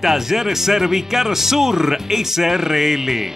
Taller Cervicar Sur SRL.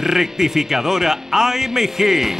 Rectificadora AMG.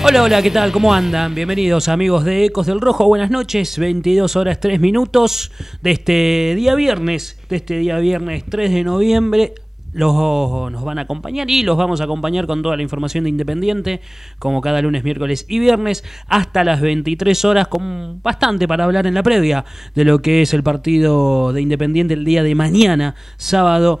Hola, hola, ¿qué tal? ¿Cómo andan? Bienvenidos amigos de Ecos del Rojo. Buenas noches, 22 horas 3 minutos de este día viernes, de este día viernes 3 de noviembre los, nos van a acompañar y los vamos a acompañar con toda la información de Independiente, como cada lunes, miércoles y viernes, hasta las 23 horas, con bastante para hablar en la previa de lo que es el partido de Independiente el día de mañana, sábado,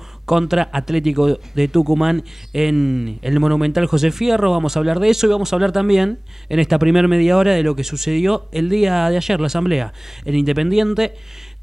contra Atlético de Tucumán en el Monumental José Fierro. Vamos a hablar de eso y vamos a hablar también en esta primera media hora de lo que sucedió el día de ayer, la asamblea en Independiente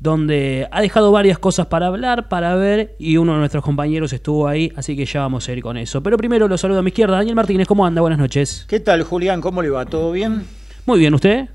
donde ha dejado varias cosas para hablar, para ver, y uno de nuestros compañeros estuvo ahí, así que ya vamos a ir con eso. Pero primero lo saludo a mi izquierda, Daniel Martínez, ¿cómo anda? Buenas noches. ¿Qué tal, Julián? ¿Cómo le va? ¿Todo bien? Muy bien, ¿usted?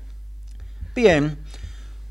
Bien,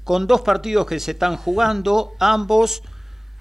con dos partidos que se están jugando, ambos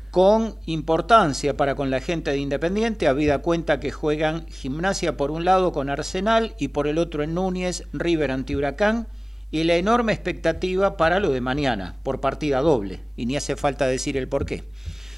con importancia para con la gente de Independiente, habida cuenta que juegan gimnasia por un lado con Arsenal y por el otro en Núñez, River anti Huracán y la enorme expectativa para lo de mañana, por partida doble, y ni hace falta decir el por qué.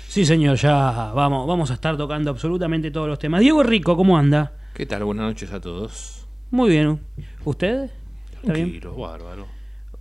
Sí, señor, ya vamos, vamos a estar tocando absolutamente todos los temas. Diego Rico, ¿cómo anda? ¿Qué tal? Buenas noches a todos. Muy bien. ¿Usted? ¿Está Tranquilo, bien? bárbaro.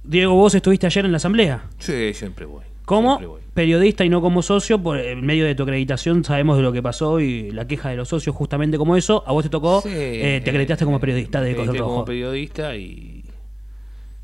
Diego, ¿vos estuviste ayer en la asamblea? Sí, siempre voy. Como periodista y no como socio, por el medio de tu acreditación sabemos de lo que pasó y la queja de los socios justamente como eso. A vos te tocó, eh, te acreditaste como periodista de Rojo. como periodista y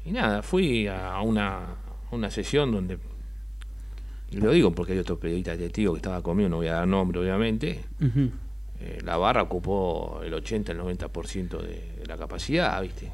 y nada, fui a una, una sesión donde, y lo digo porque hay otro periodista testigo que estaba conmigo, no voy a dar nombre obviamente, eh, la barra ocupó el 80, el 90% de, de la capacidad, ¿viste?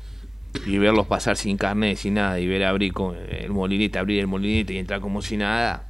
Y verlos pasar sin carnet, sin nada, y ver abrir con el molinete, abrir el molinete y entrar como si nada.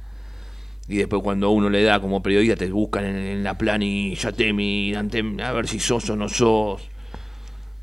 Y después cuando uno le da como periodista te buscan en, la planilla, te miran, a ver si sos o no sos.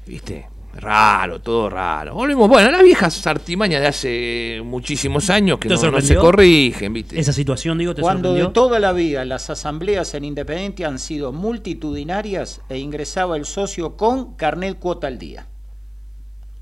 ¿Viste? Raro, todo raro. Volvemos, bueno, las viejas artimañas de hace muchísimos años que no, se corrigen, ¿viste? Esa situación, digo, te Cuando de toda la vida las asambleas en Independiente han sido multitudinarias e ingresaba el socio con carnet cuota al día.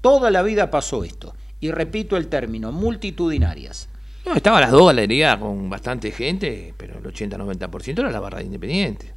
Toda la vida pasó esto. Y repito el término, multitudinarias. No, estaban las dos galerías con bastante gente, pero el 80-90% era la barra de Independiente.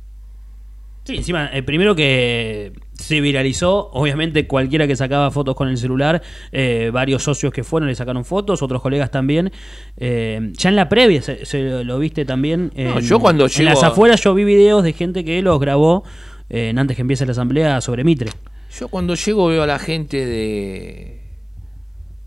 Sí, encima, el primero que se viralizó, obviamente cualquiera que sacaba fotos con el celular, eh, varios socios que fueron le sacaron fotos, otros colegas también. Eh, ya en la previa se, lo viste también. yo cuando En las afueras yo vi videos de gente que los grabó eh, antes que empiece la asamblea sobre Mitre. Yo cuando llego veo a la gente de,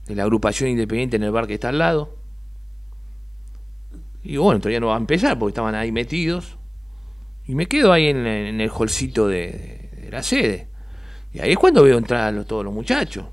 de la agrupación independiente en el bar que está al lado. Y bueno, todavía no va a empezar porque estaban ahí metidos y me quedo ahí en, el holcito de, la sede. Y ahí es cuando veo entrar a todos los muchachos.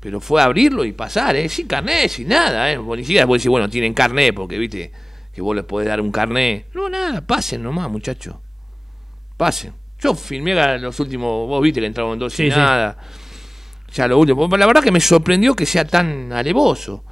Pero fue a abrirlo y pasar, ¿eh? sin carnet, sin nada. ¿eh? Policía después decir, bueno, tienen carnet, porque viste que vos les podés dar un carnet. No, nada, pasen nomás, muchachos. Pasen. Yo filmé los últimos, vos viste que entraban dos y nada. Ya lo último. La verdad que me sorprendió que sea tan alevoso.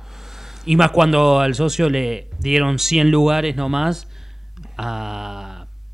Y más cuando al socio le dieron 100 lugares nomás a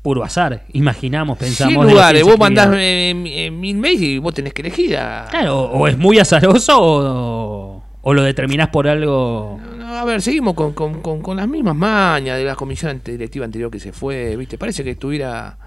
puro azar. Imaginamos, pensamos. Sin lugares, vos mandás eh, eh, mil mails y vos tenés que elegir. Claro, o es muy azaroso o, lo determinás por algo. a ver, seguimos con, con, con, las mismas mañas de la comisión directiva anterior que se fue, ¿viste? Parece que estuviera.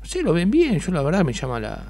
No sé, lo ven bien, yo la verdad me llama la,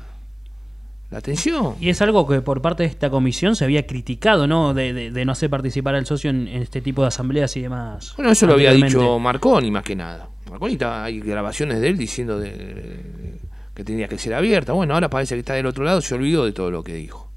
la atención. Y es algo que por parte de esta comisión se había criticado, ¿no? De, de, no hacer participar al socio en, este tipo de asambleas y demás. Bueno, eso lo había dicho Marconi más que nada. Marconita, hay grabaciones de él diciendo de, que tenía que ser abierta. Bueno, ahora parece que está del otro lado, se olvidó de todo lo que dijo.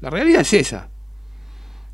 La realidad es esa.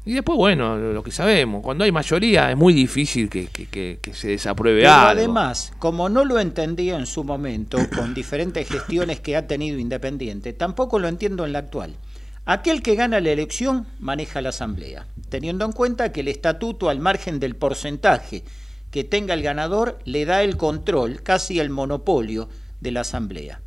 Y después, bueno, lo que sabemos, cuando hay mayoría es muy difícil que, se desapruebe Pero algo. Además, como no lo entendía en su momento, con diferentes gestiones que ha tenido Independiente, tampoco lo entiendo en la actual. Aquel que gana la elección maneja la asamblea, teniendo en cuenta que el estatuto, al margen del porcentaje que tenga el ganador, le da el control, casi el monopolio de la asamblea.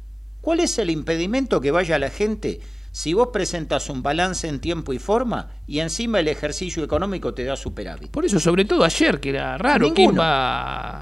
¿Cuál es el impedimento que vaya la gente si vos presentas un balance en tiempo y forma y encima el ejercicio económico te da superávit. Por eso, sobre todo ayer, que era raro, ¿quién va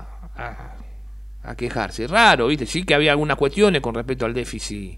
a, quejarse? Raro, ¿viste? Sí que había algunas cuestiones con respecto al déficit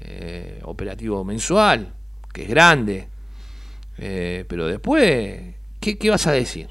eh, operativo mensual, que es grande, eh, pero después, ¿qué, vas a decir?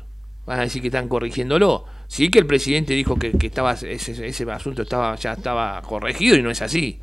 ¿Vas a decir que están corrigiéndolo? Sí que el presidente dijo que, estaba ese, ese asunto estaba ya estaba corregido y no es así.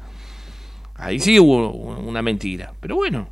Ahí sí hubo una mentira. Pero bueno.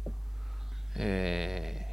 Eh,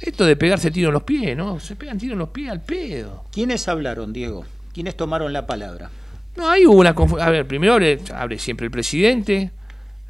esto de pegarse tiro en los pies, ¿no? Se pegan tiro en los pies al pedo. ¿Quiénes hablaron, Diego? ¿Quiénes tomaron la palabra? No, ahí hubo una confusión. A ver, primero abre siempre el presidente.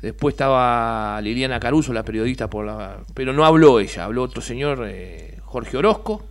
Después estaba Liliana Caruso, la periodista, por la... pero no habló ella, habló otro señor, eh, Jorge Orozco.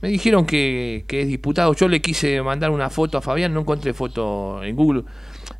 Me dijeron que, que, es diputado. Yo le quise mandar una foto a Fabián, no encontré foto en Google.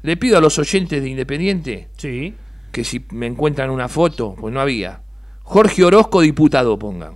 Le pido a los oyentes de Independiente sí. que si me encuentran una foto, pues no había. Jorge Orozco, diputado, pongan.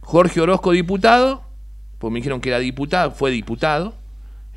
Jorge Orozco, diputado, pues me dijeron que era diputado, fue diputado.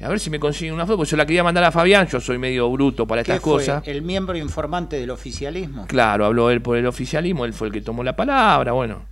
A ver si me consiguen una foto, porque yo la quería mandar a Fabián, yo soy medio bruto para estas cosas. ¿El miembro informante del oficialismo? Claro, habló él por el oficialismo, él fue el que tomó la palabra, bueno.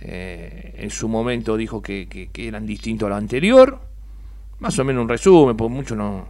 Eh, en su momento dijo que, que, eran distintos a lo anterior. Más o menos un resumen, porque mucho no,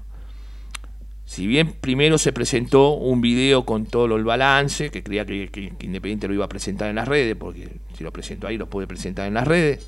si bien primero se presentó un video con todo el balance, que creía que, Independiente lo iba a presentar en las redes, porque si lo presento ahí lo puede presentar en las redes.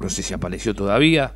No sé si apareció todavía.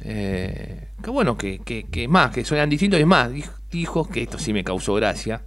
Eh, que bueno, que, que, más, que eran distintos, es más, dijo, que esto sí me causó gracia,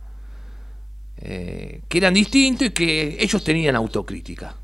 eh, que eran distintos y que ellos tenían autocrítica.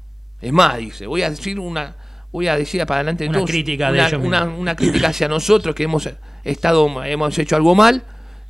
Es más, dice, voy a decir una, voy a decir para adelante una crítica una, crítica hacia nosotros que hemos estado hemos hecho algo mal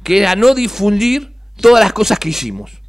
que era no difundir todas las cosas que hicimos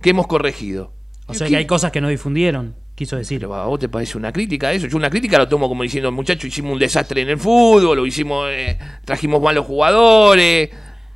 que hemos corregido. O sea que hay cosas que no difundieron quiso decir. ¿a vos te parece una crítica eso yo una crítica lo tomo como diciendo muchachos hicimos un desastre en el fútbol lo hicimos eh, trajimos malos jugadores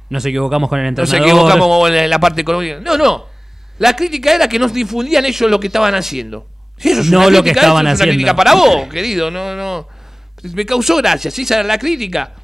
nos equivocamos con el entrenador nos equivocamos en la parte económica no no. La crítica era que no difundían ellos lo que estaban haciendo no lo que estaban haciendo. Es una crítica para vos, querido. No, no. Me causó gracia. Si esa era la crítica.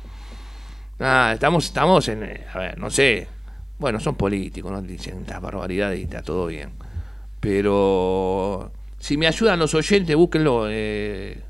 Ah, estamos, estamos en. Eh, a ver, no sé. Bueno, son políticos, no dicen estas barbaridades y está todo bien. Pero si me ayudan los oyentes, búsquenlo. Eh,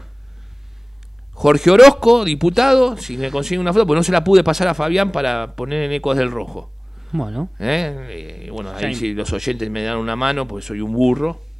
Jorge Orozco, diputado, si me consiguen una foto, pues no se la pude pasar a Fabián para poner en Ecos del Rojo. Bueno. ¿Eh? bueno, ahí si los oyentes me dan una mano, pues soy un burro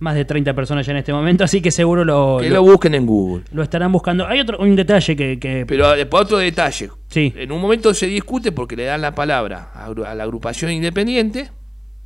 más de 30 personas ya en este momento, así que seguro lo... Que lo, busquen en Google. Lo estarán buscando. Hay otro un detalle que... Pero después otro detalle. Sí. En un momento se discute porque le dan la palabra a, la agrupación independiente.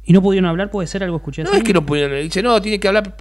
¿Y no pudieron hablar? ¿Puede ser algo escuché No es que no pudieron. Dice, no, tiene que hablar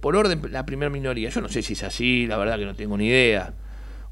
por orden la primera minoría. Yo no sé si es así, la verdad que no tengo ni idea.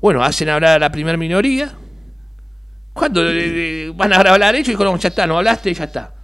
Bueno, hacen hablar a la primera minoría. ¿Cuándo van a hablar ellos? Y dijeron, ya está, no hablaste, ya está.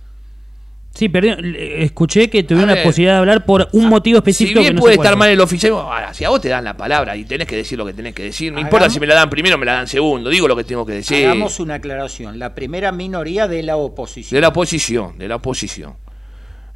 Sí, pero escuché que tuvieron la posibilidad de hablar por un motivo específico. Si bien puede estar mal el oficial, si a vos te dan la palabra y tenés que decir lo que tenés que decir, no importa si me la dan primero o me la dan segundo, digo lo que tengo que decir. Hagamos una aclaración, la primera minoría de la oposición. De la oposición, de la oposición.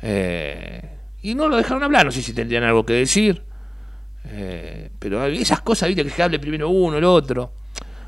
Eh, y no lo dejaron hablar, no sé si tendrían algo que decir. Eh, pero esas cosas, viste, que hable primero uno, el otro.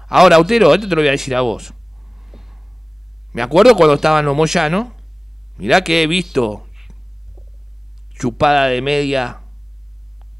Ahora, Autero, esto te lo voy a decir a vos. Me acuerdo cuando estaban los Moyanos Mirá que he visto chupada de media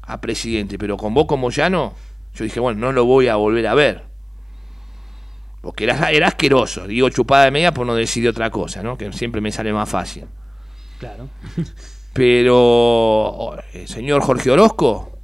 a presidente, pero con vos como no yo dije, bueno, no lo voy a volver a ver. Porque era, era asqueroso. Digo chupada de media por no decir otra cosa, ¿no? Que siempre me sale más fácil. Claro. Pero, oh, eh, señor Jorge Orozco,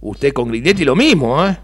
usted con Grindetti lo mismo, ¿eh?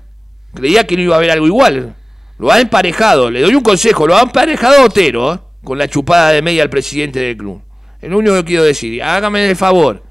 Creía que no iba a haber algo igual. Lo ha emparejado, le doy un consejo, lo ha emparejado Otero, ¿eh? Con la chupada de media al presidente del club. Es lo único que quiero decir. Hágame el favor,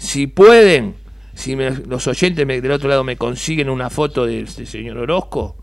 si pueden, si los oyentes del otro lado me consiguen una foto del, señor Orozco,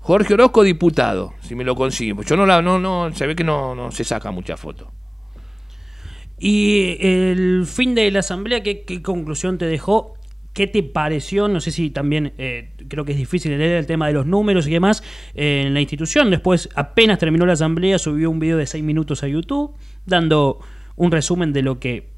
Jorge Orozco diputado, si me lo consiguen, pues yo no la, no, no, se ve que no, no se saca mucha foto. Y el fin de la asamblea, ¿qué, conclusión te dejó? ¿Qué te pareció? No sé si también eh, creo que es difícil leer el tema de los números y demás eh, en la institución. Después, apenas terminó la asamblea, subió un video de seis minutos a YouTube dando un resumen de lo que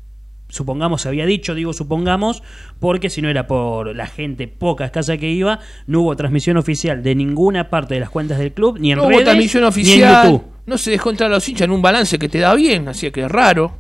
supongamos se había dicho, digo supongamos, porque si no era por la gente poca escasa que iba, no hubo transmisión oficial de ninguna parte de las cuentas del club, ni en no redes, hubo transmisión oficial, YouTube. No se dejó entrar a los hinchas en un balance que te da bien, así que es raro.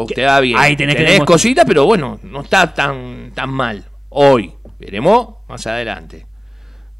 O te da bien. Ahí tenés, cositas, pero bueno, no está tan, tan mal. Hoy. Veremos más adelante.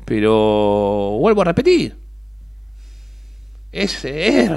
Pero vuelvo a repetir. Es, es,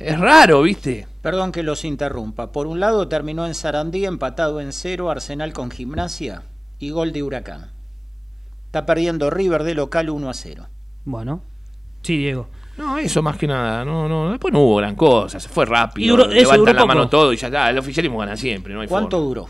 es raro, ¿viste? Perdón que los interrumpa. Por un lado terminó en Sarandí empatado en cero Arsenal con Gimnasia y gol de Huracán. Está perdiendo River de local 1 a 0. Bueno, sí, Diego. No, eso más que nada. No, no, después no hubo gran cosa. Se fue rápido. levantan la mano todo y ya está. El oficialismo gana siempre. No hay ¿Cuánto duró?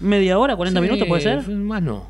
¿Media hora, 40 minutos puede ser? Más no.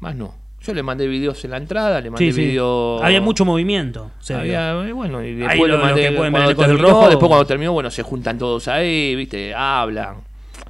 Más no. Yo le mandé videos en la entrada, le mandé videos. Había mucho movimiento. Había, bueno, y después lo, mandé, cuando terminó, después cuando terminó, bueno, se juntan todos ahí, ¿viste? Hablan.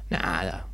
Nada.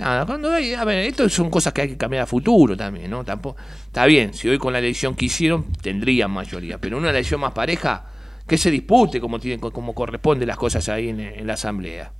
Nada, cuando hay, a ver, esto son cosas que hay que cambiar a futuro también, ¿no? Tampoco, está bien, si hoy con la elección que hicieron, tendrían mayoría, pero una elección más pareja, que se dispute como, tiene, como corresponde las cosas ahí en la asamblea.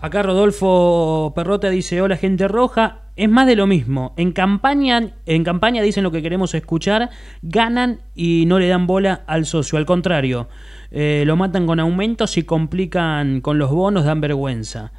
Acá Rodolfo Perrota dice, hola gente roja, es más de lo mismo. En campaña, en campaña dicen lo que queremos escuchar, ganan y no le dan bola al socio. Al contrario, eh, lo matan con aumentos y complican con los bonos, dan vergüenza.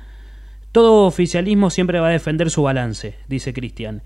Todo oficialismo siempre va a defender su balance, dice Cristian.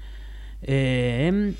Eh,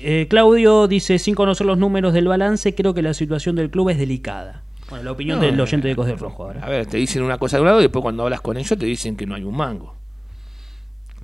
eh, Claudio dice, sin conocer los números del balance, creo que la situación del club es delicada. Bueno, la opinión del oyente de Ecos del Rojo ahora. A ver, te dicen una cosa de un lado y después cuando hablas con ellos te dicen que no hay un mango.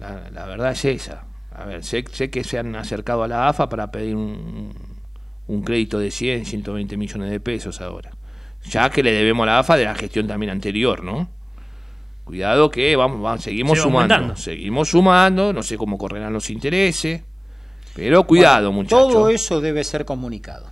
La, verdad es esa. A ver, sé, que se han acercado a la AFA para pedir un, crédito de 100, 120 millones de pesos ahora. Ya que le debemos a la AFA de la gestión también anterior, ¿no? Cuidado que vamos, vamos seguimos sumando. Seguimos sumando, no sé cómo correrán los intereses. Pero cuidado, muchachos. Todo eso debe ser comunicado.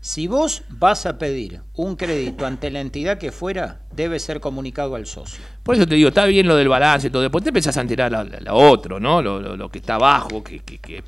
Si vos vas a pedir un crédito ante la entidad que fuera, debe ser comunicado al socio. Por eso te digo, está bien lo del balance y todo. Después te empezás a enterar a, otro, ¿no? Lo, que está abajo, que, que,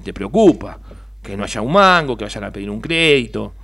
te preocupa. Que no haya un mango, que vayan a pedir un crédito.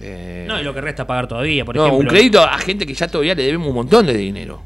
Eh, no, y lo que resta pagar todavía, por no, un crédito a gente que ya todavía le debemos un montón de dinero.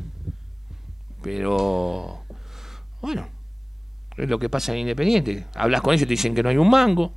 Pero, bueno, es lo que pasa en Independiente. Hablas con ellos y te dicen que no hay un mango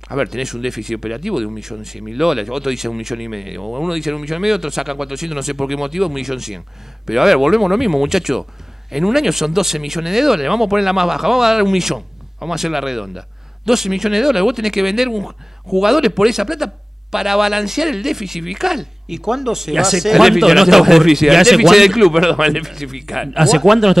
a ver, tenés un déficit operativo de un millón cien mil dólares, otro dice un millón y medio, uno dice un millón y medio, otro sacan 400, no sé por qué motivo, un millón cien. Pero a ver, volvemos a lo mismo, muchachos. En un año son 12 millones de dólares, vamos a poner la más baja, vamos a dar un millón, vamos a hacer la redonda. 12 millones de dólares, vos tenés que vender un, jugadores por esa plata para balancear el déficit fiscal. ¿Y cuándo se va a hacer? el déficit, no el déficit del club, perdón, el déficit fiscal. ¿Hace cuánto no está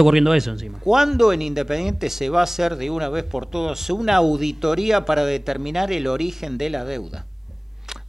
ocurriendo eso encima? ¿Cuándo en Independiente se va a hacer de una vez por todas una auditoría para determinar el origen de la deuda?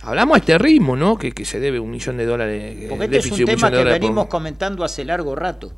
Hablamos a este ritmo, ¿no? Que, que se debe un millón de dólares. Eh, Porque este es un tema que venimos comentando hace largo rato.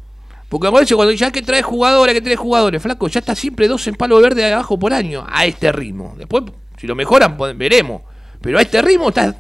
Porque cuando ya que trae jugadores, que trae jugadores, flaco, ya está siempre dos en palo verde de abajo por año, a este ritmo. Después, si lo mejoran, veremos. Pero a este ritmo estás.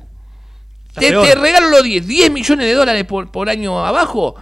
Te, regalo los 10, 10 millones de dólares por, por año abajo.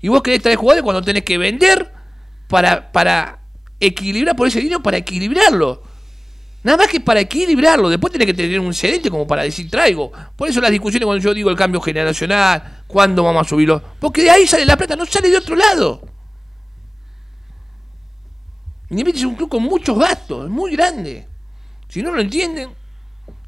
Y vos querés traer jugadores cuando tenés que vender para, para equilibrar por ese dinero, para equilibrarlo. Nada más que para equilibrarlo. Después tenés que tener un excedente como para decir traigo. Por eso las discusiones cuando yo digo el cambio generacional, cuándo vamos a subirlo. Porque de ahí sale la plata, no sale de otro lado. Independiente es un club con muchos gastos, muy grande. Si no lo entienden,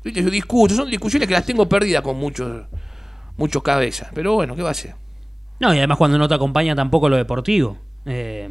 yo discuto, son discusiones que las tengo perdidas con muchos, muchos cabezas. Pero bueno, ¿qué va a ser? No, y además cuando no te acompaña tampoco lo deportivo. Eh,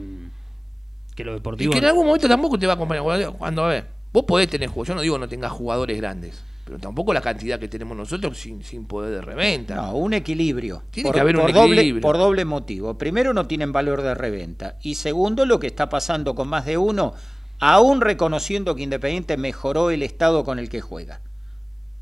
que lo deportivo. Y que en algún momento tampoco te va a acompañar. Cuando, a ver, vos podés tener jugadores. Yo no digo no tengas jugadores grandes. Pero tampoco la cantidad que tenemos nosotros sin, sin poder de reventa. No, un equilibrio. Tiene que haber un equilibrio. por doble motivo. Primero, no tienen valor de reventa. Y segundo, lo que está pasando con más de uno, aún reconociendo que Independiente mejoró el estado con el que juega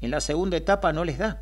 en la segunda etapa no les da.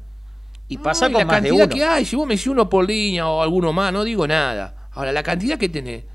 Y pasa con la más cantidad que hay, si vos me decís uno por línea o alguno más, no digo nada. Ahora, la cantidad que tenés,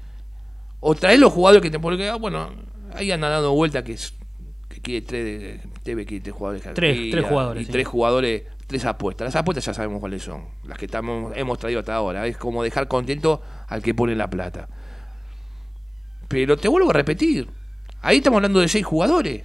o traes los jugadores que te porque ah, bueno, ahí andan dando vuelta que, es, que quiere tres, debe que tres jugadores. Tres, tres jugadores. Y sí. tres jugadores, tres apuestas. Las apuestas ya sabemos cuáles son, las que estamos, hemos traído hasta ahora. Es como dejar contento al que pone la plata. Pero te vuelvo a repetir, ahí estamos hablando de seis jugadores.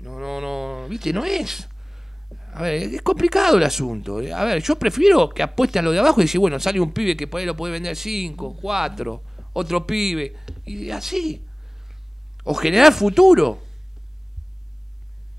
No, no, no, viste, no es. A ver, es complicado el asunto. A ver, yo prefiero que apueste a lo de abajo y decir, bueno, sale un pibe que por ahí lo puede vender 5, 4, otro pibe, y así. O generar futuro.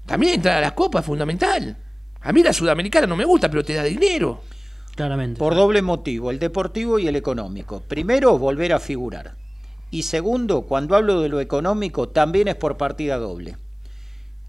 También entrar a las copas es fundamental. A mí la sudamericana no me gusta, pero te da dinero. Claramente. Por doble motivo, el deportivo y el económico. Primero, volver a figurar. Y segundo, cuando hablo de lo económico, también es por partida doble.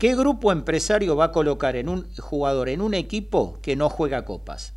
¿Qué grupo empresario va a colocar en un jugador en un equipo que no juega copas?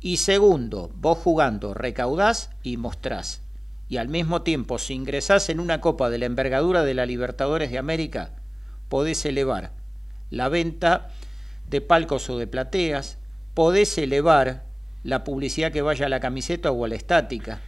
Y segundo, vos jugando recaudás y mostrás. Y al mismo tiempo, si ingresás en una copa de la envergadura de la Libertadores de América, podés elevar la venta de palcos o de plateas, podés elevar la publicidad que vaya a la camiseta o a la estática.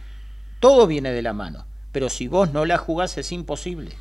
Todo viene de la mano, pero si vos no la jugás es imposible.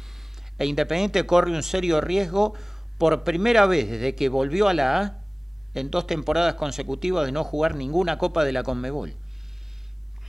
E Independiente corre un serio riesgo por primera vez desde que volvió a la A en dos temporadas consecutivas de no jugar ninguna copa de la Conmebol.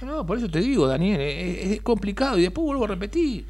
No, por eso te digo, Daniel, es, es complicado y después vuelvo a repetir.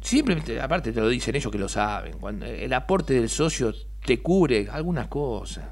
Siempre, te- aparte te lo dicen ellos que lo saben, cuando el aporte del socio te cubre algunas cosas.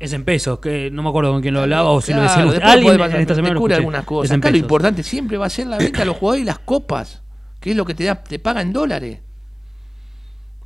Es en pesos, que no me acuerdo con quién lo hablaba o si lo decía Alguien puede pasar, en esta te semana lo cubre escuché. algunas cosas. Acá lo importante siempre va a ser la venta a los jugadores y las copas, que es lo que te da, te paga en dólares.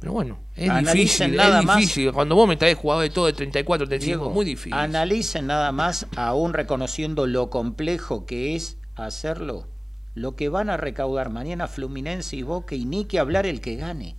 Pero bueno, es Analicen difícil, nada es más. difícil. Cuando vos me traes jugadores de todo de 34, 35, Diego, muy difícil. Analicen nada más, aún reconociendo lo complejo que es hacerlo, lo que van a recaudar mañana Fluminense y Boca y ni que hablar el que gane.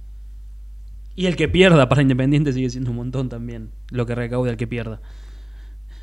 Y el que pierda para Independiente sigue siendo un montón también. Lo que recaude el que pierda.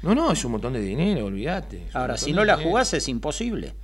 No, no, es un montón de dinero, olvídate. Ahora, si no la dinero. jugás es imposible.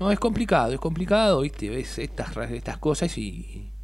No, es complicado, es complicado, ¿viste? Ves estas, estas cosas y.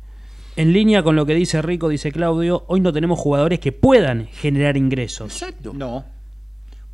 En línea con lo que dice Rico, dice Claudio, hoy no tenemos jugadores que puedan generar ingresos. Exacto. No,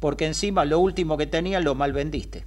porque encima lo último que tenía lo mal vendiste.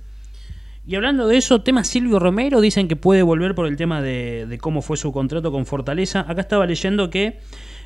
Y hablando de eso, tema Silvio Romero, dicen que puede volver por el tema de, de cómo fue su contrato con Fortaleza. Acá estaba leyendo que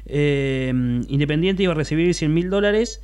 eh, Independiente iba a recibir 100 mil dólares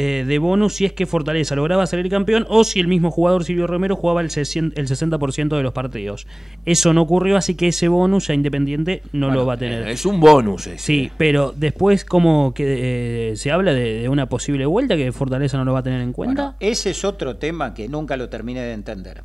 eh, de bonus si es que Fortaleza lograba salir campeón o si el mismo jugador Silvio Romero jugaba el 60%, el 60% de los partidos. Eso no ocurrió, así que ese bonus a Independiente no Bueno, lo va a tener. Es un bonus ese. Sí, pero después como que eh, se habla de, de una posible vuelta que Fortaleza no lo va a tener en cuenta. Bueno, ese es otro tema que nunca lo terminé de entender.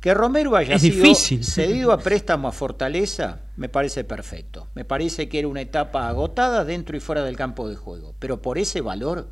Que Romero haya Es sido difícil. cedido a préstamo a Fortaleza me parece perfecto. Me parece que era una etapa agotada dentro y fuera del campo de juego. Pero por ese valor,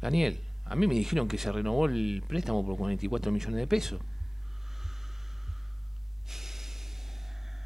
Daniel, a mí me dijeron que se renovó el préstamo por 44 millones de pesos.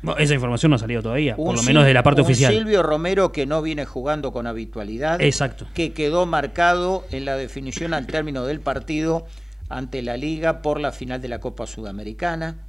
Bueno, esa información no ha salido todavía, por lo menos de la parte un oficial. Silvio Romero que no viene jugando con habitualidad. Exacto. Que quedó marcado en la definición al término del partido ante la Liga por la final de la Copa Sudamericana.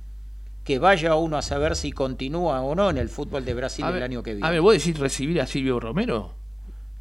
Que vaya uno a saber si continúa o no en el fútbol de Brasil A el ver, año que viene. A ver, vos decís recibir a Silvio Romero.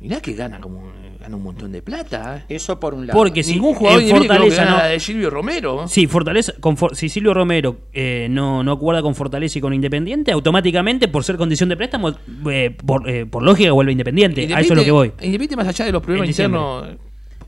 Mirá que gana como gana un montón de plata. ¿eh? Eso por un lado. Porque si Ningún jugador en Fortaleza gana no- la de Silvio Romero. Sí, Fortaleza, con For- si Silvio Romero eh, no, no acuerda con Fortaleza y con Independiente, automáticamente, por ser condición de préstamo, eh, por, eh, por lógica vuelve Independiente. A eso es lo que voy. Independiente más allá de los problemas internos,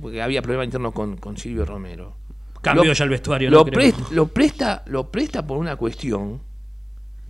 porque había problemas internos con, con Silvio Romero. Cambió Lo- ya el vestuario, Lo, ¿no? Presta, lo, presta, lo presta por una cuestión.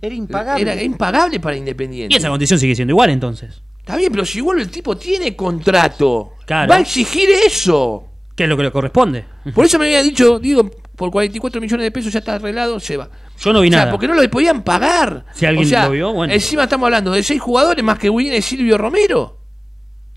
Era impagable. Era impagable para Independiente. Y esa condición sigue siendo igual entonces. Está bien, pero si igual el tipo tiene contrato, Claro. va a exigir eso. ¿Qué es lo que le corresponde? Por eso me había dicho, digo, por 44 millones de pesos ya está arreglado, se va. Yo no vi o sea, nada. porque no lo podían pagar. Si alguien O sea, lo vio, bueno. Encima estamos hablando de seis jugadores más que William y Silvio Romero.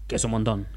Que es un montón.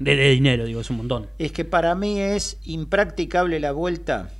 De, de dinero, digo, es un montón. Es que para mí es impracticable la vuelta.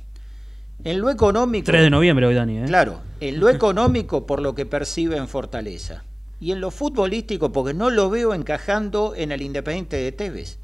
En lo económico. 3 de noviembre hoy, Dani. ¿eh? Claro, en lo económico por lo que percibe en Fortaleza. Y en lo futbolístico porque no lo veo encajando en el Independiente de Tevez.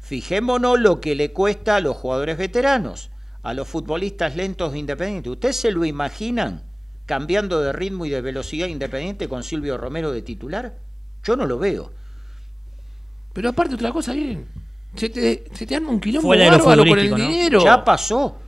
Fijémonos lo que le cuesta a los jugadores veteranos, a los futbolistas lentos de Independiente. ¿Ustedes se lo imaginan cambiando de ritmo y de velocidad Independiente con Silvio Romero de titular? Yo no lo veo. Pero aparte otra cosa, bien. Se te, se te arma un quilombo bárbaro con el dinero. Ya pasó.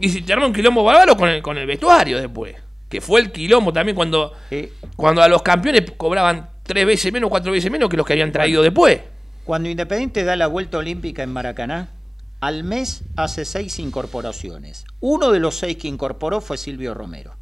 Y se te arma un quilombo bárbaro con el, con el vestuario después. Que fue el quilombo también cuando, Eh, cuando a los campeones cobraban tres veces menos, cuatro veces menos que los que habían traído después. Cuando Independiente da la vuelta olímpica en Maracaná, al mes hace seis incorporaciones. Uno de los seis que incorporó fue Silvio Romero.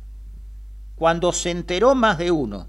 Cuando se enteró más de uno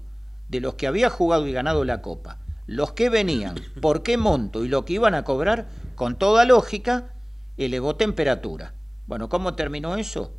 de los que había jugado y ganado la Copa, los que venían, por qué monto y lo que iban a cobrar, con toda lógica, elevó temperatura. Bueno, ¿cómo terminó eso?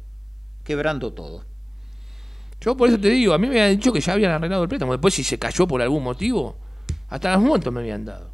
Quebrando todo. Yo por eso te digo, a mí me habían dicho que ya habían arreglado el préstamo. Después si se cayó por algún motivo, hasta los montos me habían dado.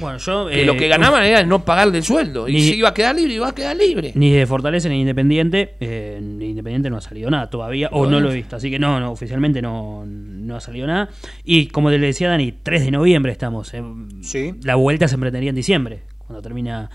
Bueno, yo. Que eh, lo que ganaban era el no pagarle el sueldo. Y si iba a quedar libre, iba a quedar libre. Ni de Fortaleza ni de Independiente. eh, ni Independiente no ha salido nada todavía, o No, lo he visto. Así que no, no oficialmente no, no ha salido nada. Y como te le decía Dani, 3 de noviembre estamos. eh, Sí. La vuelta se emprendería en diciembre, cuando termina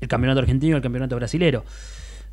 el campeonato argentino y el campeonato brasilero.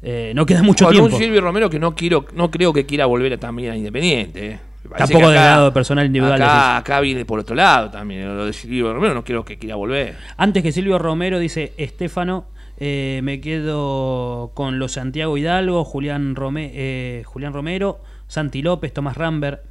Eh, no queda mucho Con tiempo. un Silvio Romero que no quiero, no creo que quiera volver a también a Independiente. eh. Tampoco que del lado personal individual. Acá, acá viene por otro lado también. Lo de Silvio Romero no quiero que quiera volver. Antes que Silvio Romero, dice Estefano, eh, me quedo con los Santiago Hidalgo, Julián, Rome- eh, Julián Romero, Santi López, Tomás Rambert.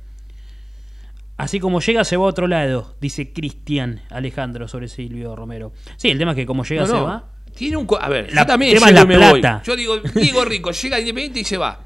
Así como llega, se va a otro lado, dice Cristian Alejandro sobre Silvio Romero. Sí, el tema es que como llega, No, se va. Tiene un. co- A ver, La- yo también tema es llego la me voy. plata. Yo digo, Diego Rico llega a Independiente y se va.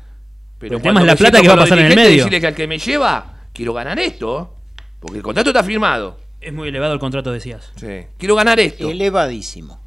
Pero El tema es la plata que va a pasar en el medio. Decirle que al que me lleva, quiero ganar esto. Porque el contrato está firmado. Es muy elevado el contrato, decías. Sí. Quiero ganar esto. Elevadísimo.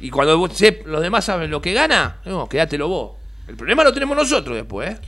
Y cuando vos los demás saben lo que gana, no, quédatelo vos. El problema lo tenemos nosotros después, ¿eh?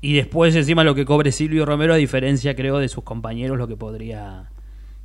Y después, encima, lo que cobre Silvio Romero, a diferencia, creo, de sus compañeros, lo que podría.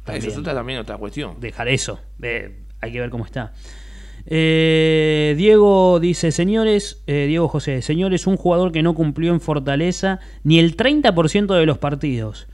Eso es otra- también otra cuestión. dejar eso. Eh, hay que ver cómo está. Eh, Diego dice, señores, eh, Diego José, señores, un jugador que no cumplió en Fortaleza ni el 30% de los partidos.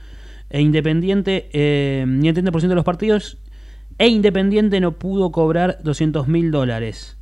E Independiente, eh, ni el 30% de los partidos. E Independiente no pudo cobrar 200 mil dólares.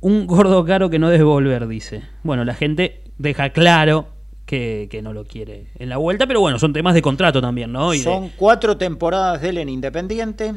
Un gordo caro que no debe volver, dice. Bueno, la gente deja claro que, que no lo quiere en la vuelta, pero bueno, son temas de contrato también, ¿no? Y de- Son cuatro temporadas de él en Independiente,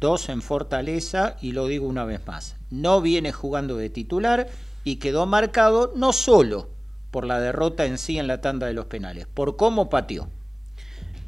dos en Fortaleza y lo digo una vez más, no viene jugando de titular y quedó marcado no solo por la derrota en sí en la tanda de los penales, por cómo pateó.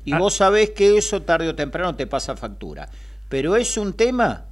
Y Ah. vos sabés que eso tarde o temprano te pasa factura. Pero es un tema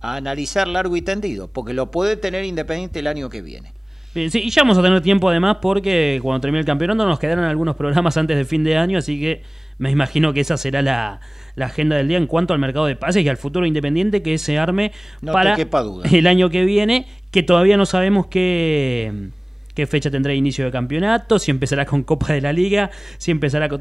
a analizar largo y tendido, porque lo puede tener Independiente el año que viene. Sí, y ya vamos a tener tiempo además porque cuando termine el campeonato nos quedaron algunos programas antes de fin de año, así que me imagino que esa será la, la agenda del día en cuanto al mercado de pases y al futuro independiente que se arme No para el año que viene, que todavía no sabemos qué, qué fecha tendrá inicio de campeonato, si empezará con Copa de la Liga, si empezará con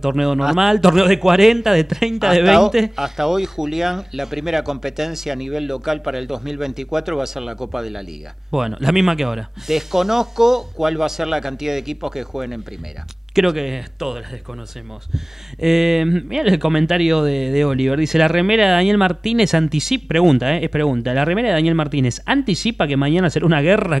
torneo normal, torneo de 40, de 30, de Hasta, ho- 20. hasta hoy, Julián, la primera competencia a nivel local para el 2024 va a ser la Copa de la Liga. Bueno, la misma que ahora. Desconozco cuál va a ser la cantidad de equipos que jueguen en primera. Creo que todos las desconocemos. Eh, mira el comentario de, de Oliver. Dice, la remera de Daniel Martínez anticipa... Pregunta, eh, es pregunta. ¿La remera de Daniel Martínez anticipa que mañana será una guerra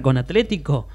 con Atlético?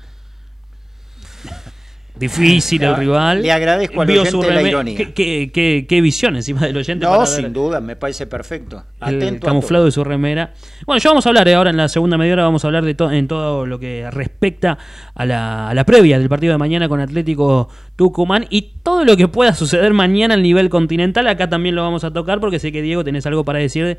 Difícil el rival. le agradezco al Vio oyente su la ironía. ¿Qué, qué, qué- qué visión encima del oyente. No, para sin ver duda, me parece perfecto. El Atento a camuflado de su remera. Bueno, ya vamos a hablar eh, ahora en la segunda media hora, vamos a hablar de to- en todo lo que respecta a la, a la previa del partido de mañana con Atlético Tucumán y todo lo que pueda suceder mañana al nivel continental. Acá también lo vamos a tocar porque sé que Diego tenés algo para decir de,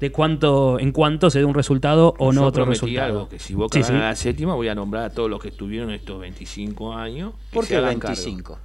de cuánto, en cuánto se dé un resultado o no Yo otro resultado. algo, que si Boca Sí, gana sí. la séptima, voy a nombrar a todos los que estuvieron estos 25 años. ¿Por qué hagan cargo. 25?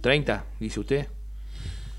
30, dice usted.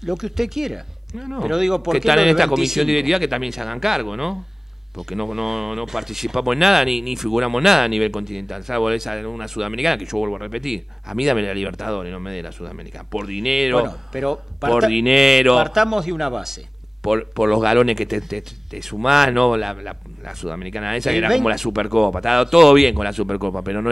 Lo que usted quiera. No, no. Pero digo, ¿por que qué están en de esta 25? comisión directiva que también se hagan cargo, ¿no? Porque no, no, no participamos en nada ni, ni figuramos nada a nivel continental, salvo esa en una sudamericana que yo vuelvo a repetir. A mí dame la Libertadores, no me dé la sudamericana. Por dinero, Bueno, pero por dinero, partamos de una base. Por, por los galones que te, te, te sumás, ¿no? La, la, la sudamericana esa que era 20 como la Supercopa. Estaba todo bien con la Supercopa, pero no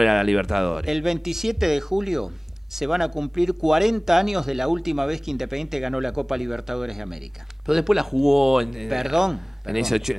era la Libertadores. El 27 de julio se van a cumplir 40 años de la última vez que Independiente ganó la Copa Libertadores de América. Pero después la jugó en, en- Perdón, En perdón. ese ocho-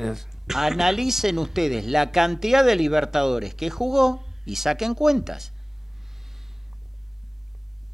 Analicen ustedes la cantidad de Libertadores que jugó y saquen cuentas.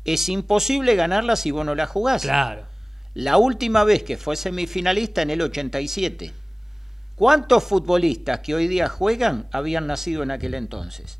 Es imposible ganarla si vos no la jugás. Claro. La última vez que fue semifinalista en el 87. ¿Cuántos futbolistas que hoy día juegan habían nacido en aquel entonces?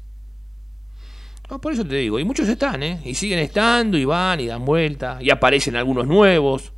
por eso te digo, y muchos están, ¿eh? Y siguen estando, y van, y dan vuelta, y aparecen algunos nuevos.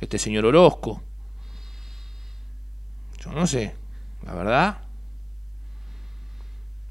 Este señor Orozco. Yo no sé, la verdad.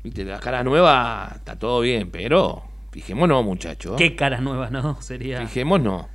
Viste, la cara nueva está todo bien, pero fijémonos, muchachos. ¿Qué caras nuevas, no? Sería. Fijémonos.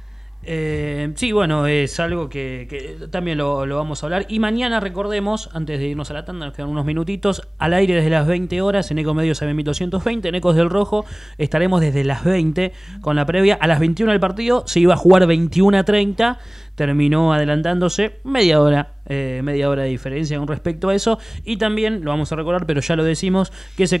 Eh, sí, bueno, es algo que, también lo, vamos a hablar. Y mañana, recordemos, antes de irnos a la tanda, nos quedan unos minutitos, al aire desde las 20 horas en Ecomedios AM 1220, en Ecos del Rojo, estaremos desde las 20 con la previa. A las 21 del partido se iba a jugar 21 a 30, terminó adelantándose media hora, eh, media hora de diferencia con respecto a eso. Y también, lo vamos a recordar, pero ya lo decimos, que se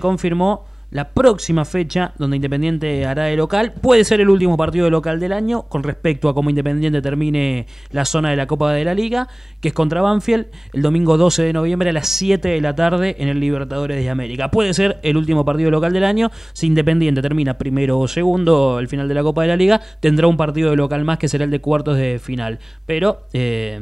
confirmó la próxima fecha donde Independiente hará de local. Puede ser el último partido de local del año con respecto a cómo Independiente termine la zona de la Copa de la Liga, que es contra Banfield el domingo 12 de noviembre a las 7 de la tarde en el Libertadores de América. Puede ser el último partido local del año. Si Independiente termina primero o segundo el final de la Copa de la Liga, tendrá un partido de local más que será el de cuartos de final. Pero eh,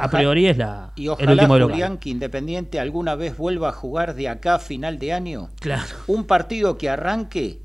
a priori es la, y ojalá, el último de local. que Independiente alguna vez vuelva a jugar de acá a final de año. Claro. Un partido que arranque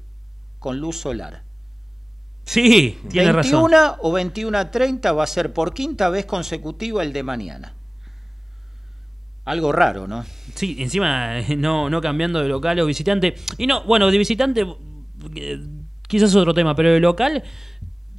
con luz solar. Sí, tiene 21 razón. o 21 a 30 va a ser por quinta vez consecutiva el de mañana. Algo raro, ¿no? Sí, encima no, no cambiando de local o visitante. Y no, bueno, de visitante eh, quizás es otro tema, pero de local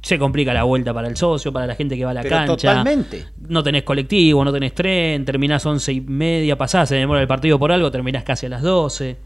se complica la vuelta para el socio, para la gente que va a la cancha. Totalmente. No tenés colectivo, no tenés tren, terminás once y media, pasás, se demora el partido por algo, terminás casi a las 12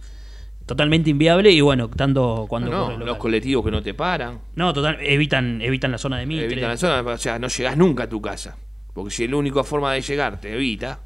totalmente inviable y bueno, tanto cuando no, los colectivos que no te paran. No, total, evitan evitan la zona de Mitre. Evitan la zona, o sea, no llegas nunca a tu casa, porque si es la única forma de llegar te evita.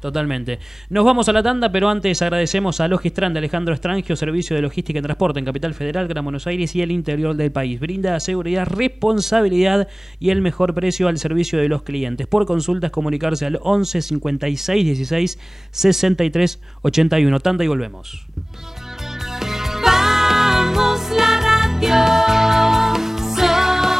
Totalmente. Nos vamos a la tanda, pero antes agradecemos a Logistran de Alejandro Estrangio, servicio de logística y transporte en Capital Federal, Gran Buenos Aires y el interior del país. Brinda seguridad, responsabilidad y el mejor precio al servicio de los clientes. Por consultas, comunicarse al 11 56 16 63 81. Tanda y volvemos.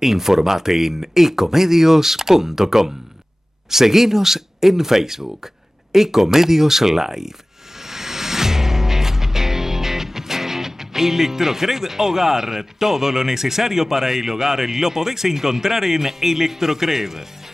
Informate en ecomedios.com. Seguinos en Facebook, Ecomedios Live. Electrocred Hogar. Todo lo necesario para el hogar lo podéis encontrar en Electrocred.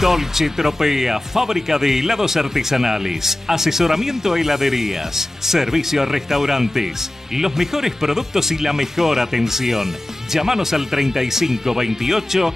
Dolce Tropea, fábrica de helados artesanales, asesoramiento a heladerías, servicio a restaurantes, los mejores productos y la mejor atención. Llámanos al 3528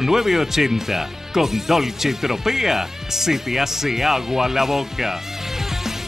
0980. Con Dolce Tropea se te hace agua la boca.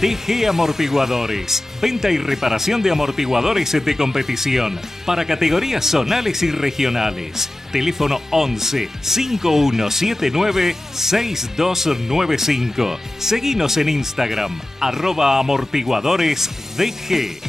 DG Amortiguadores. Venta y reparación de amortiguadores de competición para categorías zonales y regionales. Teléfono 11 5179 6295. Seguinos en Instagram, arroba amortiguadores DG.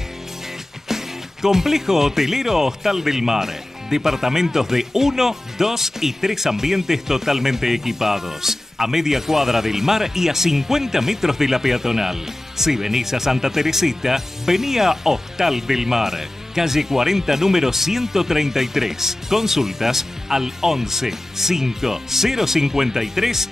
Complejo Hotelero Hostal del Mar. Departamentos de 1, 2 y 3 ambientes totalmente equipados. A media cuadra del mar y a 50 metros de la peatonal. Si venís a Santa Teresita, vení a Hostal del Mar. Calle 40, número 133. Consultas al 11 5 053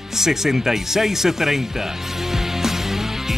6630.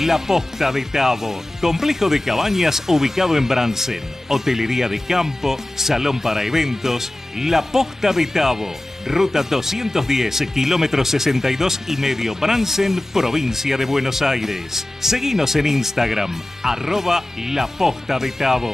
La Posta de Tabo, complejo de cabañas ubicado en Bransen, hotelería de campo, salón para eventos, La Posta de Tabo, ruta 210, kilómetro 62 y medio Bransen, provincia de Buenos Aires. Seguinos en Instagram, arroba La Posta de Tabo.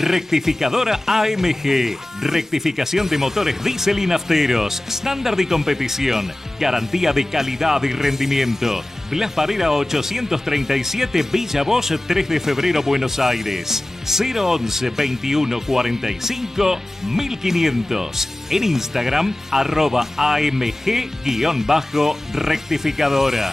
Rectificadora AMG. Rectificación de motores diésel y nafteros. Estándar y competición. Garantía de calidad y rendimiento. Blas Parera 837 Villa Bosch 3 de febrero Buenos Aires. 011 21 45 1500. En Instagram arroba AMG-rectificadora.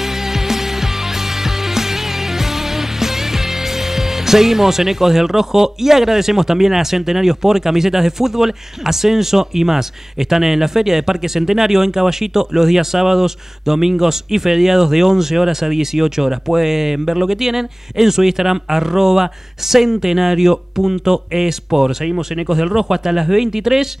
Seguimos en Ecos del Rojo y agradecemos también a Centenarios por camisetas de fútbol, ascenso y más. Están en la Feria de Parque Centenario en Caballito los días sábados, domingos y feriados de 11 horas a 18 horas. Pueden ver lo que tienen en su Instagram arroba centenario.esport. Seguimos en Ecos del Rojo hasta las 23.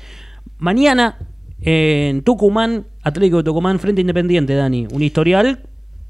Mañana en Tucumán, Atlético de Tucumán frente Independiente, Dani. Un historial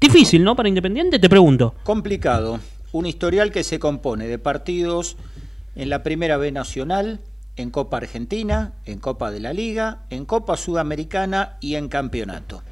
difícil, ¿no? Para Independiente, te pregunto. Complicado. Un historial que se compone de partidos en la Primera B Nacional, en Copa Argentina, en Copa de la Liga, en Copa Sudamericana y en Campeonato.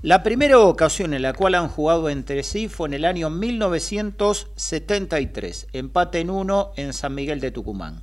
La primera ocasión en la cual han jugado entre sí fue en el año 1973, empate en uno en San Miguel de Tucumán.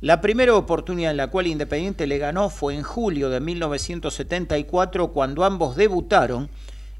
La primera oportunidad en la cual Independiente le ganó fue en julio de 1974, cuando ambos debutaron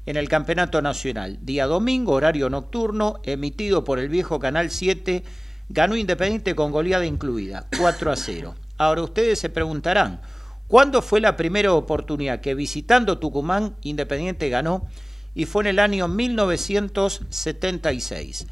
en el Campeonato Nacional. Día domingo, horario nocturno, emitido por el viejo Canal 7, ganó Independiente con goleada incluida, 4 a 0. Ahora ustedes se preguntarán, ¿cuándo fue la primera oportunidad que visitando Tucumán Independiente ganó? Y fue en el año 1976.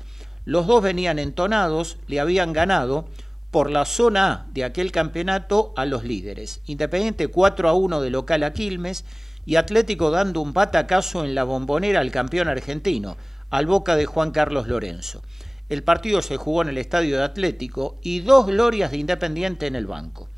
Los dos venían entonados, le habían ganado por la zona A de aquel campeonato a los líderes. Independiente 4 a 1 de local a Quilmes y Atlético dando un batacazo en la bombonera al campeón argentino, al boca de Juan Carlos Lorenzo. El partido se jugó en el estadio de Atlético y dos glorias de Independiente en el banco.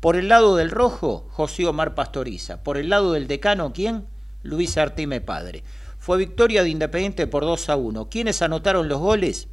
Por el lado del rojo, José Omar Pastoriza. Por el lado del decano, ¿quién? Luis Artime Padre. Fue victoria de Independiente por 2 a 1. ¿Quiénes anotaron los goles?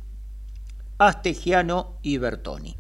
Astegiano y Bertoni.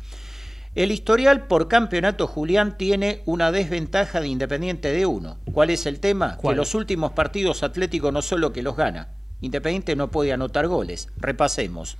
El historial por campeonato Julián tiene una desventaja de Independiente de uno. ¿Cuál es el tema? ¿Cuál? Que los últimos partidos Atlético no solo que los gana, Independiente no puede anotar goles. Repasemos.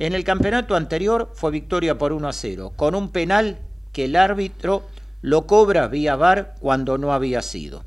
En el campeonato anterior fue victoria por 1 a 0, con un penal que el árbitro lo cobra vía VAR cuando no había sido.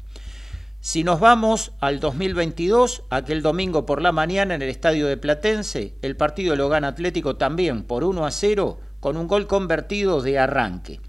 Si nos vamos al 2022, aquel domingo por la mañana en el estadio de Platense, el partido lo gana Atlético también por 1 a 0 con un gol convertido de arranque.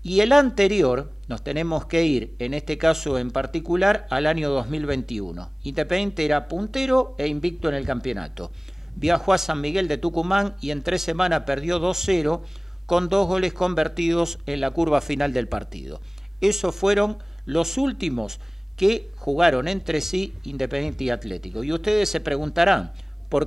Y el anterior, nos tenemos que ir, en este caso en particular, al año 2021. Independiente era puntero e invicto en el campeonato. Viajó a San Miguel de Tucumán y en tres semanas perdió 2-0 con dos goles convertidos en la curva final del partido. Esos fueron los últimos que jugaron entre sí Independiente y Atlético. Y ustedes se preguntarán, por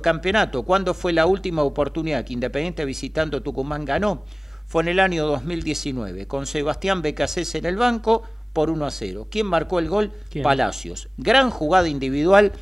campeonato, ¿cuándo fue la última oportunidad que Independiente visitando Tucumán ganó? Fue en el año 2019, con Sebastián Becasés en el banco por 1 a 0. ¿Quién marcó el gol? ¿Quién? Palacios. Gran jugada individual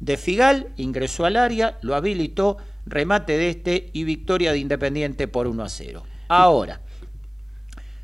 de Figal, ingresó al área, lo habilitó, remate de este y victoria de Independiente por 1 a 0. Ahora,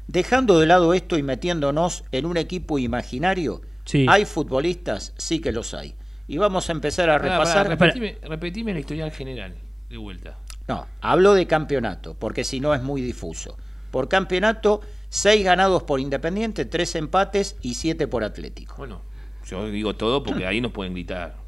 dejando de lado esto y metiéndonos en un equipo imaginario, Sí. ¿hay futbolistas? Sí que los hay. Y vamos a empezar a repasar. repetime, repetime la historial general, de vuelta. No, hablo de campeonato, porque si no es muy difuso. Por campeonato, seis ganados por Independiente, tres empates y siete por Atlético. Bueno, yo digo todo porque ahí nos pueden gritar.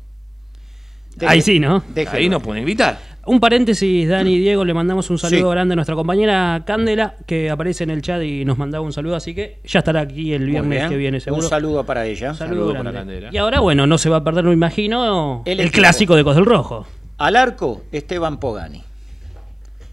Deje- Ahí sí, ¿no? déjelo. Ahí nos pueden gritar. Un paréntesis, Dani y Diego, le mandamos un saludo Sí. grande a nuestra compañera Cándela, que aparece en el chat y nos mandaba un saludo, así que ya estará aquí el viernes que viene, seguro. Un saludo para ella. Un saludo Saludo para grande. Candela. Y ahora, bueno, no se va a perder, me imagino, El clásico de Cos del Rojo. Al arco, Esteban Pogani.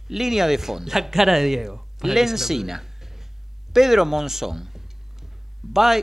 Línea de fondo. La cara de Diego. Lencina, Pedro Monzón, Ba-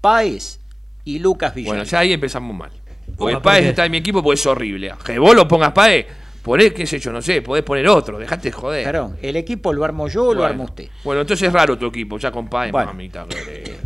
Páez y Lucas Villar. Bueno, ya ahí empezamos mal. Porque Opa, Páez ¿por qué? está en mi equipo porque es horrible. Que vos lo pongas Páez, poné, qué sé yo, no sé, podés poner otro, dejate de joder. Perdón, ¿el equipo lo armo yo o lo arma usted? Bueno, entonces es raro tu equipo, ya con Páez, Bueno. mamita. querida.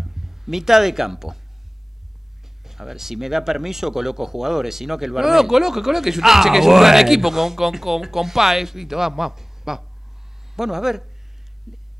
Mitad de campo. A ver, si me da permiso coloco jugadores, sino que el No, Barnell. no, coloque, coloque. Usted Ah, que es un gran equipo con, con, con, con Páez, listo, vamos, vamos, vamos. Bueno, a ver,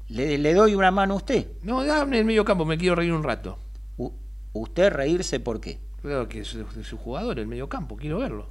le, le doy una mano a usted. No, dame el medio campo, me quiero reír un rato. U- usted reírse por qué. Creo que es de su jugador, el medio campo, quiero verlo.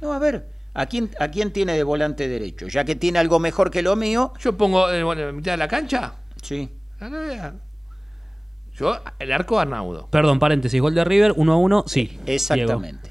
No, a ver, ¿a quién, ¿a quién tiene de volante derecho? Ya que tiene algo mejor que lo mío, Yo pongo eh, bueno, en mitad de la cancha. sí. Yo, el arco Arnaudo. Perdón, paréntesis, gol de River, 1 a 1, sí. Diego. Exactamente.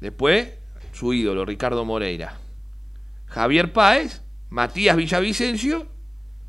Después, su ídolo, Ricardo Moreira. Javier Páez, Matías Villavicencio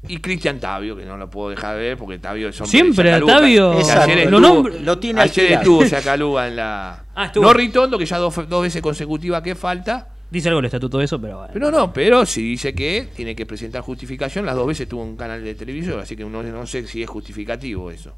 y Cristian Tavio, que no lo puedo dejar de ver porque Tavio es hombre de Siempre a. Tavio Que Exacto. ayer lo estuvo- nombro- Lo tiene Ayer estuvo Yacaluga en la. Ah, estuvo. No Ritondo, que ya dos, dos veces consecutivas que falta. Dice algo el estatuto de eso, pero bueno. Pero no, pero sí dice que tiene que presentar justificación. Las dos veces tuvo un canal de televisión, así que no, no sé si es justificativo eso.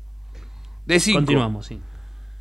De cinco, Continuamos, sí.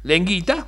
Lenguita.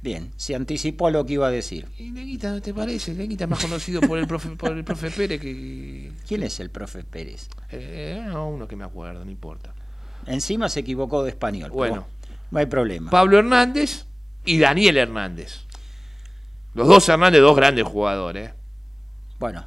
Bien, se anticipó a lo que iba a decir. Y Lenguita, ¿no te parece? Lenguita es más conocido por el profe, por el profe Pérez que. ¿Quién es el profe Pérez? Eh, no, uno que me acuerdo, no importa. Encima se equivocó de español. Bueno. no hay problema. Pablo Hernández y Daniel Hernández. Los dos Hernández, dos grandes jugadores. Bueno,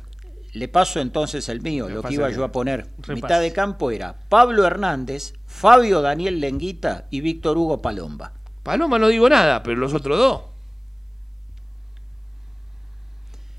le paso entonces el mío, lo que iba yo a poner. Repase. Mitad de campo era Pablo Hernández, Fabio Daniel Lenguita y Víctor Hugo Palomba. Paloma no digo nada, pero los otros dos.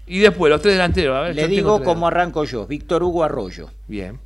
Y después los tres delanteros. A ver, Le digo cómo arranco yo. Víctor Hugo Arroyo, Bien.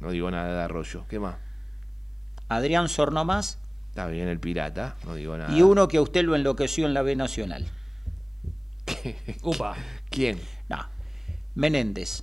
No digo nada de Arroyo. ¿Qué más? Adrián Sornomás Está bien el pirata. No digo nada. y uno que a usted lo enloqueció en la B Nacional. Upa. ¿Quién? No, Menéndez.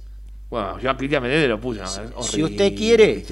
Bueno, yo a Cristian Menéndez lo puse. Si usted quiere,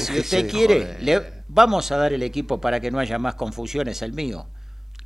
si usted quiere, le- vamos a dar el equipo para que no haya más confusiones, el mío.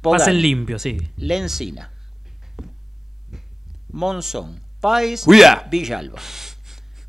Pasen limpio, sí. Lencina, Monzón, Páez. Villalba.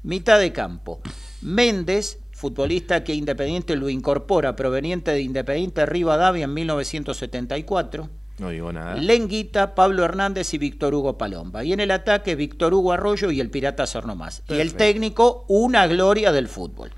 Mitad de campo, Méndez, futbolista que Independiente lo incorpora, proveniente de Independiente Rivadavia en 1974. No digo nada. Lenguita, Pablo Hernández y Víctor Hugo Palomba. Y en el ataque, Víctor Hugo Arroyo y el Pirata Cernomás. Y el técnico, una gloria del fútbol.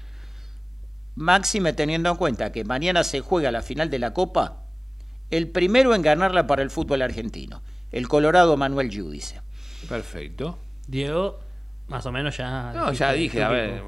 Máxime teniendo en cuenta que mañana se juega la final de la Copa, el primero en ganarla para el fútbol argentino, el Colorado Manuel Giudice. Perfecto. Diego, más o menos ya. No, dijiste ya dije, a ver.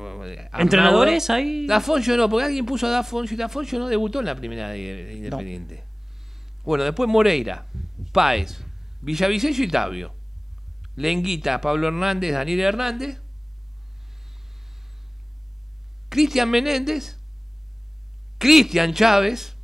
¿Entrenadores ahí? Dafonso no, porque alguien puso a Dafonso y Dafonso no debutó en la primera de, de Independiente. Bueno, después Moreira, Páez, Villavicencio y Tabio. Lenguita, Pablo Hernández, Daniel Hernández. Cristian Menéndez. Cristian Chávez.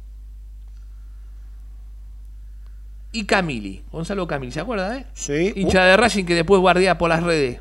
Y Camili, Gonzalo Camili, ¿se acuerda, eh? Sí. Hincha de Racing que después guardea por las redes.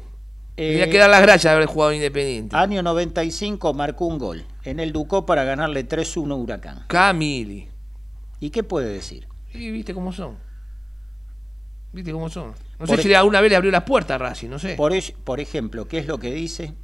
Eh, Tenía que dar las gracias de haber jugado Independiente. Año 95 marcó un gol en el Ducó para ganarle 3-1 a Huracán. Camili. ¿Y qué puede decir? Y viste cómo son. Viste cómo son. No Por sé si alguna vez le abrió las puertas a Racing, no sé. Por, por ejemplo, ¿qué es lo que dice?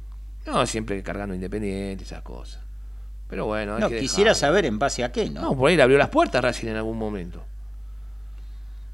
No, siempre cargando Independiente, esas cosas. Pero bueno, hay No, que quisiera dejarlo. saber en base a qué, ¿no? No, por ahí le abrió las puertas a Racing en algún momento.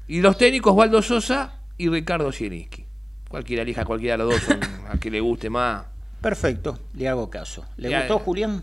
Y los técnicos, Waldo Sosa y Ricardo Zielinski. Cualquiera elija cualquiera de los dos, son a que le guste más. Perfecto, le hago caso. ¿Le Ya, gustó. Julián?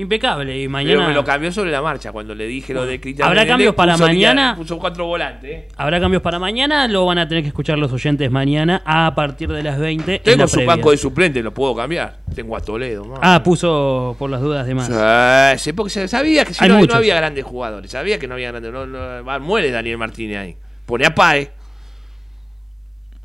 Impecable. Y Pero mañana. me lo cambió sobre la marcha cuando le dije lo de Cristian. ¿Habrá Menéndez, cambios para puso mañana? Puso cuatro volantes. ¿eh? ¿Habrá cambios para mañana? Lo van a tener que escuchar los oyentes mañana a partir de las 20. en Tengo la su previa. banco de suplente, lo puedo cambiar. Tengo a Toledo. más. Ah, puso por las dudas de más. Sí, porque se sabía que si no, no había grandes jugadores. Sabía que no había grandes. No, muere Daniel Martínez ahí. Pone a Pae.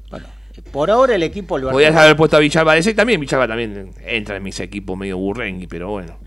Bueno, por ahora el equipo lo Podías haber puesto a Villalba. Ese también, Villalba también entra en mis equipos medio burrengui, pero bueno.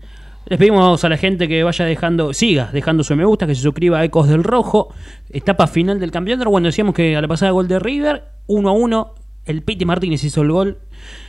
Les pedimos a la gente que vaya dejando, siga dejando su me gusta, que se suscriba a Ecos del Rojo. Etapa final del campeonato. Bueno, decíamos que a la pasada gol de River, 1 a 1. El Piti Martínez hizo el gol.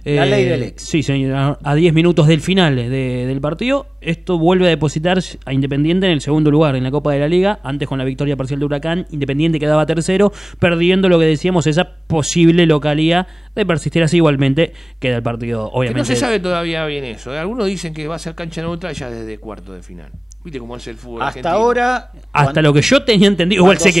La ley del ex. Sí, señor. A 10 minutos del final de- del partido. Esto vuelve a depositar a Independiente en el segundo lugar en la Copa de la Liga. Antes con la victoria parcial de Huracán, Independiente quedaba tercero, perdiendo lo que decíamos, esa posible localía de persistir así. Igualmente queda el partido, Que obviamente. no se sabe todavía bien eso. ¿eh? Algunos dicen que va a ser cancha neutral ya desde cuarto de final. ¿Viste cómo es el fútbol Hasta argentino? ahora. Hasta cuando- lo que yo tenía entendido, igual sé que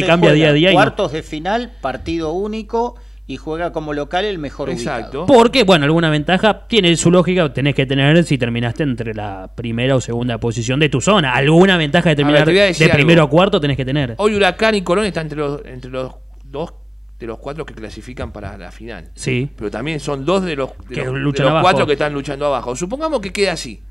se cambia día a día. y no- Cuartos de final, partido único y juega como local el mejor Exacto. ubicado. Porque, bueno, alguna ventaja tiene su lógica, tenés que tener si terminaste entre la primera o segunda posición de tu zona. Alguna ventaja de terminar de primero algo. a cuarto tenés que tener. Hoy Huracán y Colón están entre los, entre los dos de los cuatro que clasifican para la final. Sí. Pero también son dos de los, de Que los- de cuatro que están luchando abajo. Supongamos que quede así.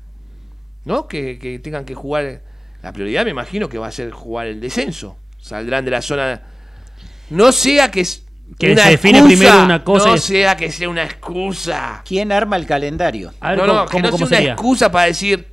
¿No? Que, que tengan que jugar. La prioridad me imagino que va a ser jugar el descenso. Saldrán de la zona. No sea que Que una se define excusa, primero una cosa No sea que sea una excusa. ¿Quién arma el calendario? Ver no, cómo, no, que no cómo sea una sería. excusa para decir,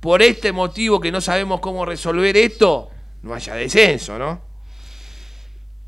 por este motivo que no sabemos cómo resolver esto, no haya descenso, ¿no?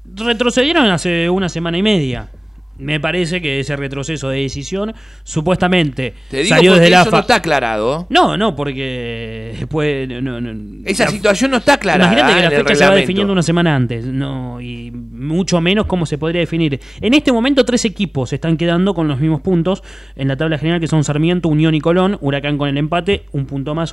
Retrocedieron hace una semana y media. Me parece que ese retroceso de decisión, supuestamente, Te digo salió desde la eso no está aclarado. No, no, porque después. No, no, Esa la- situación no está aclarada. Imagínate que la en el fecha se va reglamento. definiendo una semana antes, no, y mucho menos cómo se podría definir. En este momento tres equipos se están quedando con los mismos puntos en la tabla general que son Sarmiento, Unión y Colón, Huracán con el empate, un punto más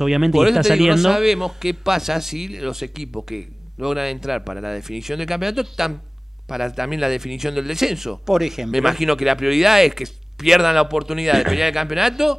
obviamente Por y eso está te digo, saliendo. no sabemos qué pasa si los equipos que logran entrar para la definición del campeonato están para también la definición del descenso. Por ejemplo. Me imagino que la prioridad es que pierdan la oportunidad de pelear el campeonato.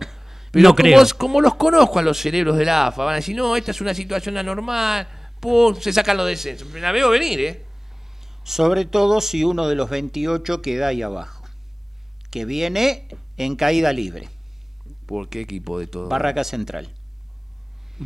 Pero No como, creo. como los conozco a los cerebros de la AFA, van a decir, no, esta es una situación anormal, pum, se sacan los descensos. La veo venir, ¿eh? Sobre todo si uno de los 28 queda ahí abajo. Que viene en caída libre. ¿Por qué equipo de todo? Barraca Central.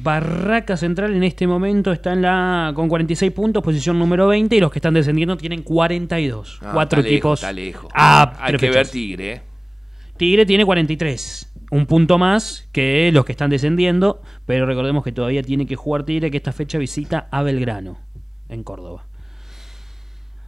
Barraca Central en este momento está en la con 46 puntos, posición número 20, y los que están descendiendo tienen 42. Ah, Cuatro está lejos, equipos. está lejos. Ah, Hay que ver. Tigre, ¿eh? Tigre tiene 43. Un punto más que los que están descendiendo, pero recordemos que todavía tiene que jugar Tigre, que esta fecha visita a Belgrano, en Córdoba.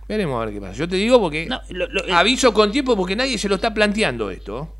Veremos a ver qué pasa. Yo te digo porque No, lo- lo- eh, aviso con tiempo porque nadie se lo está planteando esto.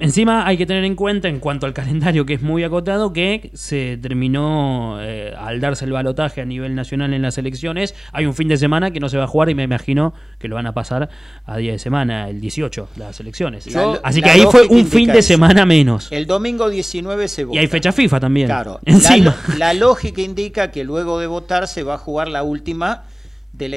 Encima hay que tener en cuenta, en cuanto al calendario que es muy acotado, que se terminó eh, al darse el balotaje a nivel nacional en las elecciones. Hay un fin de semana que no se va a jugar y me imagino que lo van a pasar a día de semana, el 18, las elecciones. Así que ahí fue un fin de eso. semana menos. El domingo 19 se vota. Y hay fecha FIFA también. Claro. Encima. La, la lógica indica que luego de votar se va a jugar la última de la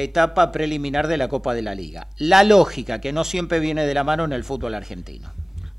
etapa preliminar de la Copa de la Liga. La lógica, que no siempre viene de la mano en el fútbol argentino.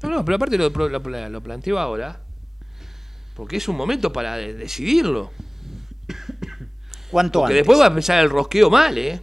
No, no, pero aparte lo, lo, lo- lo planteo ahora. Porque es un momento para de- decidirlo. ¿Cuánto Porque antes? después va a empezar el rosqueo mal, ¿eh?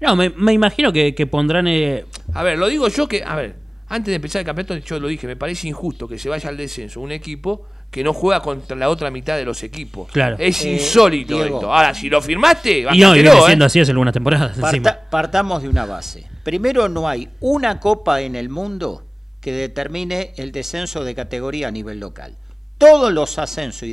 No, me, me imagino que, que pondrán. eh, A ver, lo digo yo que, a ver, antes de empezar el campeonato, yo lo dije, me parece injusto que se vaya al descenso un equipo que no juega contra la otra mitad de los equipos. Claro. Es Eh, insólito esto. Ahora, si lo firmaste, y no, viene ¿eh? siendo así hace algunas temporadas. Parta- partamos de una base. Primero, no hay una copa en el mundo que determine el descenso de categoría a nivel local. Todos los ascensos y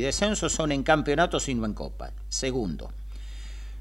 descensos son en campeonatos y no en copas. Segundo,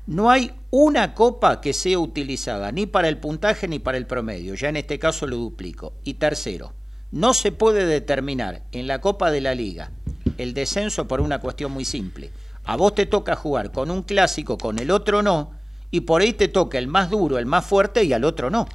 no hay una copa que sea utilizada ni para el puntaje ni para el promedio. Ya en este caso lo duplico. Y tercero, no se puede determinar en la Copa de la Liga el descenso por una cuestión muy simple. A vos te toca jugar con un clásico, con el otro no, y por ahí te toca el más duro, el más fuerte y al otro no.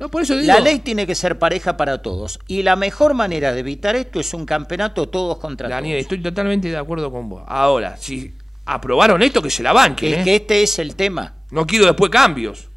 No, por eso digo, La ley tiene que ser pareja para todos. Y la mejor manera de evitar esto es un campeonato todos contra Daniel, todos. estoy totalmente de acuerdo con vos. Ahora, si aprobaron esto, que se la banquen, Es ¿eh? que este es el tema. No quiero después cambios.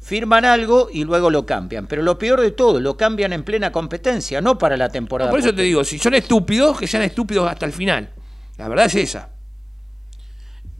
Firman algo y luego lo cambian. Pero lo peor de todo, lo cambian en plena competencia, no para la No, temporada. por eso te digo, si son estúpidos, que sean estúpidos hasta el final. La verdad es esa.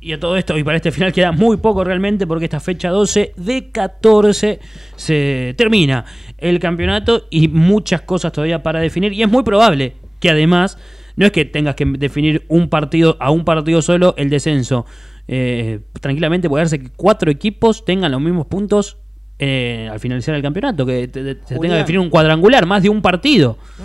Y a todo esto, y para este final queda muy poco realmente, porque esta fecha 12 de 14 se termina el campeonato y muchas cosas todavía para definir. Y es muy probable que además, no es que tengas que definir un partido a un partido solo el descenso. Eh, tranquilamente puede darse que cuatro equipos tengan los mismos puntos eh, al finalizar el campeonato, que te- te- se tenga que definir un cuadrangular, más de un partido. No,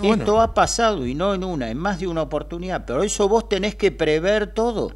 bueno. Esto ha pasado y no en una, en más de una oportunidad. Pero eso vos tenés que prever todo.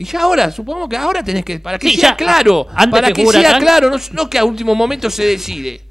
Y ya ahora, supongo que ahora tenés que. Para que Sí, sea ya, claro. antes para que sea claro, no, no que a último momento se decide.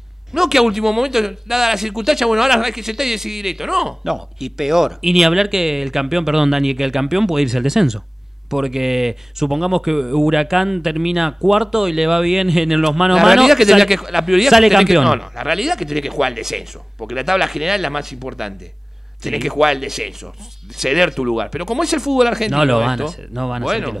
No que a último momento, dada la circunstancia, bueno, ahora hay que sentar y decidir esto. No. No, y peor. Y ni hablar que el campeón, perdón, Dani, que el campeón puede irse al descenso. Porque supongamos que Huracán termina cuarto y le va bien en los manos la a mano. realidad que sale- que. La prioridad sale que tenés que- campeón. no, no. La realidad es que tenés que jugar el descenso. Porque la tabla general es la más importante. Tenés que jugar el descenso. Ceder tu lugar. Pero como es el fútbol argentino. No lo van a hacer, no van a hacer que lo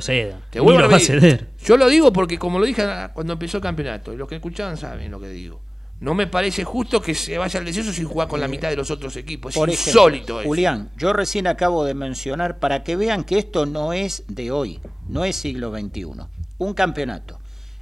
cedan. Te vuelvo lo a ceder. Yo lo digo porque, como lo dije cuando empezó el campeonato, y los que escuchaban saben lo que digo. No me parece justo que se vaya al descenso sin jugar con la mitad de los otros equipos. Es Por ejemplo, insólito eso. Julián, yo recién acabo de mencionar para que vean que esto no es de hoy, no es siglo XXI. Un campeonato.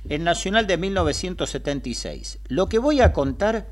El Nacional de 1976. Lo que voy a contar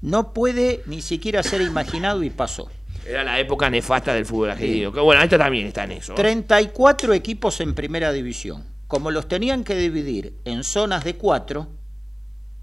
no puede ni siquiera ser imaginado y pasó. Era la época nefasta del fútbol argentino. Que bueno, esta también está en eso. 34 equipos en primera división. Como los tenían que dividir en zonas de cuatro,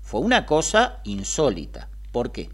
fue una cosa insólita. ¿Por qué?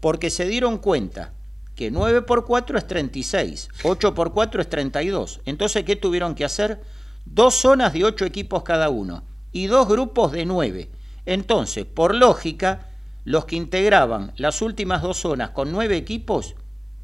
Porque se dieron cuenta que 9 por 4 es 36, 8 por 4 es 32. Entonces, ¿qué tuvieron que hacer? Dos zonas de 8 equipos cada uno y dos grupos de 9. Entonces, por lógica, los que integraban las últimas dos zonas con 9 equipos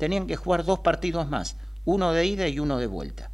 tenían que jugar dos partidos más, uno de ida y uno de vuelta.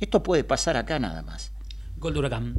Esto puede pasar acá nada más. Gol de Huracán.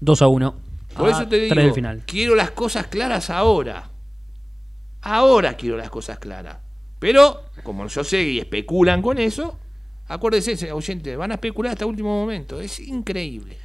2 a 1. Por eso te digo, final. quiero las cosas claras ahora. Ahora quiero las cosas claras. Pero, como yo sé y especulan con eso, acuérdense, oyente, van a especular hasta último momento. Es increíble.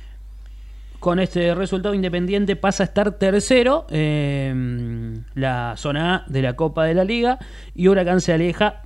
Con este resultado, Independiente pasa a estar tercero en la zona A de la Copa de la Liga y Huracán se aleja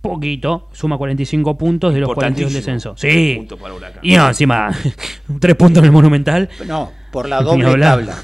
poquito, suma 45 puntos de los 42 del descenso. Sí. Y no, encima, tres puntos en el Monumental. No, por la doble tabla.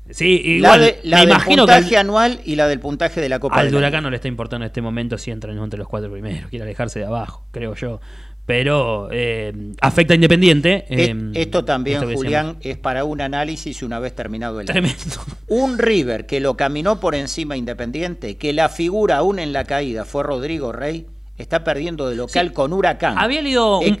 Sí, La, igual, de- la me del imagino que puntaje al, anual y la del puntaje de la Copa al la Huracán no le está importando en este momento si entran entre los cuatro primeros. Quiere alejarse de abajo, creo yo. Pero eh, afecta a Independiente. Et- eh, Esto también, esto Julián, es para un análisis una vez terminado el año. Tremendo. Un River que lo caminó por encima Independiente, que la figura aún en la caída fue Rodrigo Rey, está perdiendo de local Sí. con Huracán. Había leído E- un-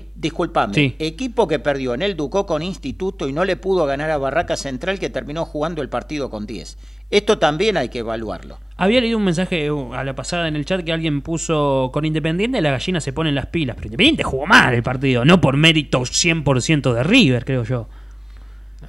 disculpame, Sí. equipo que perdió en el Ducó con Instituto y no le pudo ganar a Barraca Central que terminó jugando el partido con 10. Esto también hay que evaluarlo. Había leído un mensaje uh, a la pasada en el chat que alguien puso con Independiente la gallina se pone en las pilas, pero Independiente jugó mal el partido, no por mérito 100% de River, creo yo.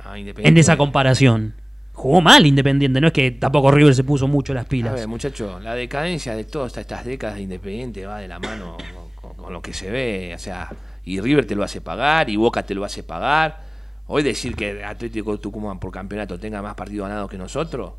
Ah, En esa comparación. Jugó mal Independiente, no es que tampoco River se puso mucho las A pilas. ver, muchacho, la decadencia de todas estas décadas de Independiente va de la mano con, con- con lo que se ve. O sea, y River te lo hace pagar, y Boca te lo hace pagar. Hoy decir que Atlético Tucumán por campeonato tenga más partidos ganados que nosotros,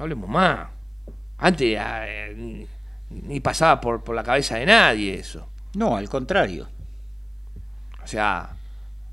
no hablemos más. Antes ah, eh, ni, ni pasaba por, por la cabeza de nadie eso. No, al contrario. O sea,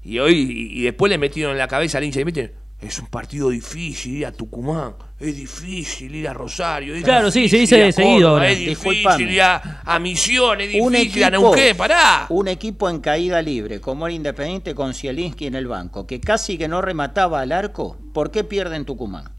y hoy, y, después le metieron en la cabeza al hincha y meten, es un partido difícil ir a Tucumán, es difícil ir a Rosario, es Claro, sí, se difícil dice ir a seguido ahora. es difícil ir a, a Misiones, es Un difícil a equipo, Neuquén, pará. un equipo en caída libre, como era Independiente con Zielinski en el banco, que casi que no remataba al arco, ¿por qué pierde en Tucumán?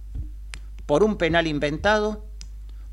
¿Por un penal inventado?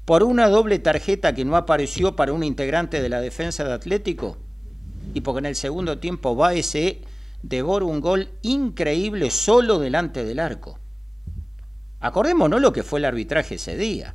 ¿Por una doble tarjeta que no apareció para un integrante de la defensa de Atlético? Y porque en el segundo tiempo va ese devora un gol increíble solo delante del arco. Acordémonos lo que fue el arbitraje ese día,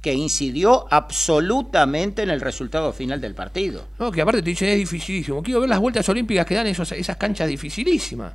que incidió absolutamente en el resultado final del partido. No, que aparte te dicen es dificilísimo. Quiero ver las vueltas olímpicas que dan esas canchas dificilísimas.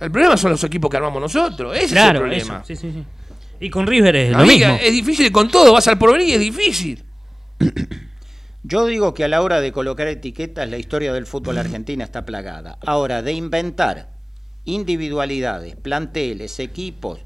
El problema son los equipos que armamos nosotros, ese claro, es el problema. Sí, sí, sí. Y con River es lo Amiga, mismo. es difícil con todo, vas al porvenir y es difícil. Yo digo que a la hora de colocar etiquetas la historia del fútbol argentino está plagada. Ahora, de inventar individualidades, planteles, equipos,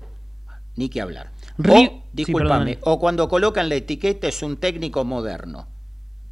ni que hablar. O, discúlpame, o cuando colocan la etiqueta es un técnico moderno.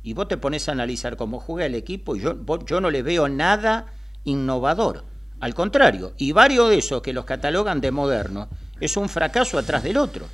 Y vos te pones a analizar cómo juega el equipo y yo, vos- yo no le veo nada innovador. Al contrario, y varios de esos que los catalogan de modernos, es un fracaso atrás del otro.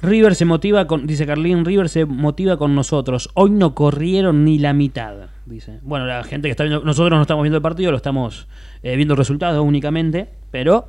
River se motiva con, dice Carlín, River se motiva con nosotros. Hoy no corrieron ni la mitad, dice. Bueno, la gente que está viendo, nosotros no estamos viendo el partido, lo estamos eh, viendo el resultado únicamente, pero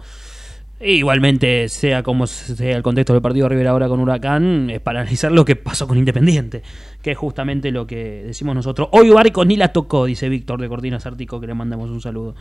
igualmente, sea como sea el contexto del partido de River ahora con Huracán, es para analizar lo que pasó con Independiente, que es justamente lo que decimos nosotros. Hoy Barcos ni la tocó, dice Víctor de Cortinas Ártico, que le mandamos un saludo.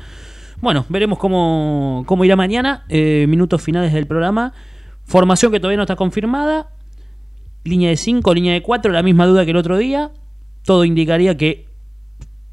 Bueno, veremos cómo, cómo irá mañana, eh, minutos finales del programa. Formación que todavía no está confirmada. Línea de 5, línea de 4, la misma duda que el otro día. Todo indicaría que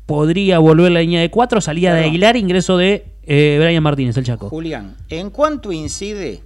podría volver la línea de 4, salida de. Aguilar, ingreso de eh, Brian Martínez, el Chaco. Julián, ¿en cuánto incide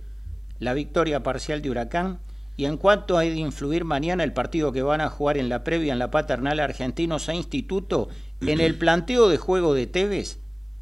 la victoria parcial de Huracán y en cuánto hay de influir mañana el partido que van a jugar en la previa en la paternal Argentinos e Instituto en el planteo de juego de Tevez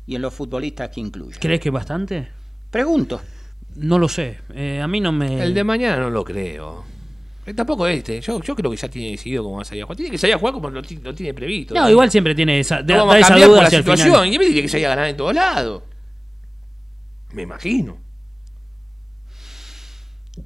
y en los futbolistas que incluye? ¿Crees que bastante? Pregunto. No lo sé. Eh, a mí no me. El de mañana no lo creo. Eh, Tampoco este. Yo, yo creo que ya tiene decidido cómo va a salir a jugar. Tiene que salir a jugar como lo, ti- lo tiene previsto. No, igual siempre tiene esa, No da- vamos da a esa cambiar duda por la hacia el final. situación. Independiente tiene que salir a ganar en todos lados. Me imagino.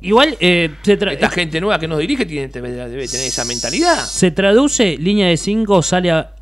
Igual eh, se, tra- Esta gente nueva que nos dirige tiene, debe, debe tener esa mentalidad. se traduce, línea de 5 sale a,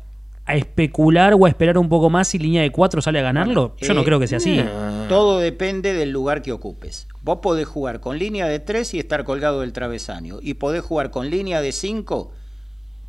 a especular o a esperar un poco más y línea de 4 sale a ganarlo. Yo no creo que sea así. Ah. Todo depende del lugar que ocupes. Vos podés jugar con línea de 3 y estar colgado del travesaño. Y podés jugar con línea de 5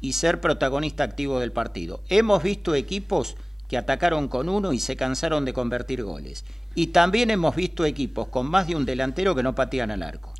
y ser protagonista activo del partido. Hemos visto equipos que atacaron con uno y se cansaron de convertir goles. Y también hemos visto equipos con más de un delantero que no patean al arco.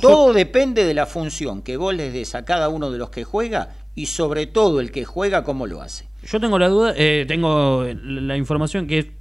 Todo depende de la función que vos les des a cada uno de los que juega y sobre todo el que juega cómo lo hace. Yo tengo la duda, eh, tengo la información que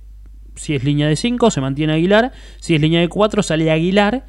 si es línea de 5 se mantiene Aguilar, si es línea de 4 sale Aguilar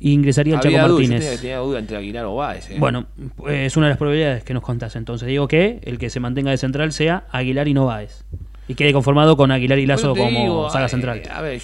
y ingresaría el Había Chaco duda, yo Martínez. tenía, tenía duda entre Aguilar o Báez. eh. Bueno, es una de las probabilidades que nos contás. Entonces digo que el que se mantenga de central sea Aguilar y no Báez. Y quede conformado con Aguilar y Lazo Bueno, como digo, saga eh, central. A ver,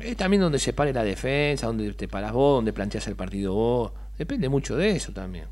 es también donde se pare la defensa, donde te paras vos, donde planteas el partido vos. Depende mucho de eso también.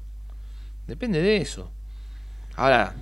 Depende de eso. Ahora,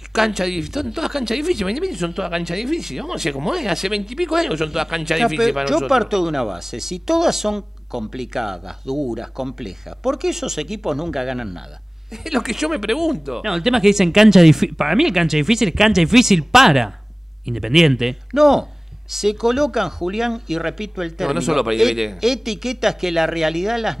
cancha difícil, son todas canchas difíciles. Independiente son todas canchas difíciles. Vamos a decir como es, hace veintipico años que son todas canchas Ya, difíciles para yo nosotros. parto de una base. Si todas son complicadas, duras, complejas, ¿por qué esos equipos nunca ganan nada? Es lo que yo me pregunto. No, el tema es que dicen cancha difícil. Para mí el cancha difícil es cancha difícil para Independiente. No, se colocan, Julián, y repito el término, no solo para Independiente. et- etiquetas que la realidad las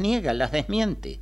niega, las desmiente.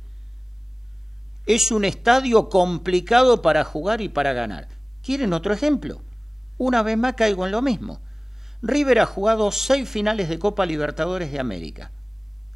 Es un estadio complicado para jugar y para ganar. ¿Quieren otro ejemplo? Una vez más caigo en lo mismo. River ha jugado seis finales de Copa Libertadores de América.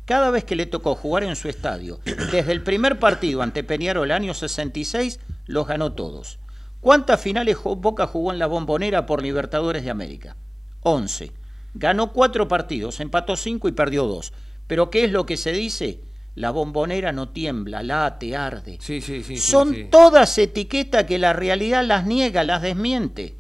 cada vez que le tocó jugar en su estadio, desde el primer partido ante Peñarol año 66, los ganó todos. ¿Cuántas finales Boca jugó en la bombonera por Libertadores de América? 11. Ganó cuatro partidos, empató cinco y perdió dos. Pero ¿qué es lo que se dice? La bombonera no tiembla, late, arde. Sí, sí, sí. sí, Son sí. todas etiquetas que la realidad las niega, las desmiente.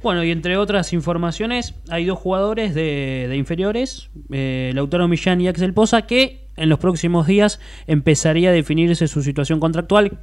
Bueno, y entre otras informaciones, hay dos jugadores de, de inferiores, eh, Lautaro Millán y Axel Poza, que en los próximos días empezaría a definirse su situación contractual.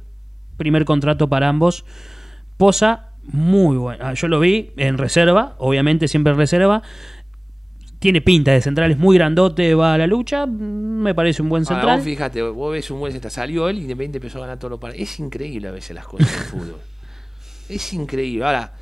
Primer contrato para ambos. Poza, muy bueno. Ah, Yo lo vi en reserva, obviamente siempre en reserva. Tiene pinta de central, es muy grandote, va a la lucha. Me parece un buen Ahora, central. vos fíjate, vos ves un buen central. Salió él y Independiente empezó a ganar todo lo para. Es increíble a veces las cosas del fútbol. Es increíble. Ahora,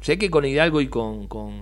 sé que con Hidalgo y con, con,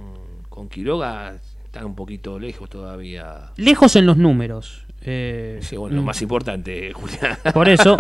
con Quiroga están un poquito lejos todavía. Lejos en los números. eh, Sí, bueno, lo mm, más importante, Julián. Por eso.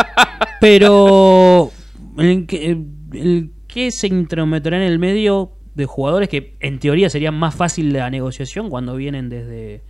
Pero. El que, el que se intrometerá en el medio de jugadores que en teoría sería más fácil la negociación cuando vienen desde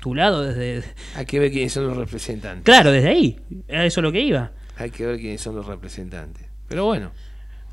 tu lado, desde. Hay que ver quiénes son los representantes. Claro, desde ahí. A eso es lo que iba. Hay que ver quiénes son los representantes. Pero bueno,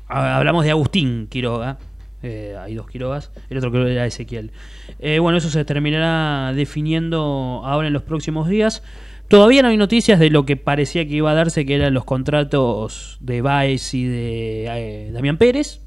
Ha- Hablamos de Agustín Quiroga. Eh, hay dos Quirogas. El otro creo que era Ezequiel. Eh, bueno, eso se terminará definiendo ahora en los próximos días. Todavía no hay noticias de lo que parecía que iba a darse, que eran los contratos de Baez y de eh, Damián Pérez.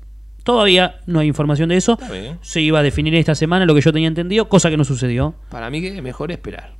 Todavía no hay información de eso. Se iba a definir esta semana, lo que yo tenía entendido, cosa que no sucedió. para mí que es mejor esperar.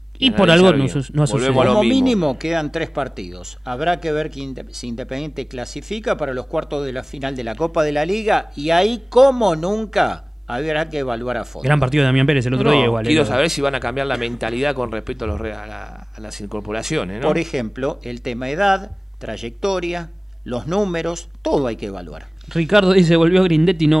Y por algo no, bien. su- no ha sucedido. Como mismo. mínimo quedan tres partidos. Habrá que ver si Independiente clasifica para los cuartos de la final de la Copa de la Liga y ahí, como nunca, habrá que evaluar a fondo. Gran partido de Damián Pérez el otro No, día igual. quiero eh, saber si van a cambiar la mentalidad con respecto a, los, re- a, la- a las incorporaciones, ¿no? Por ejemplo, el tema edad, trayectoria, los números, todo hay que evaluar. Ricardo dice, volvió Grindetti y no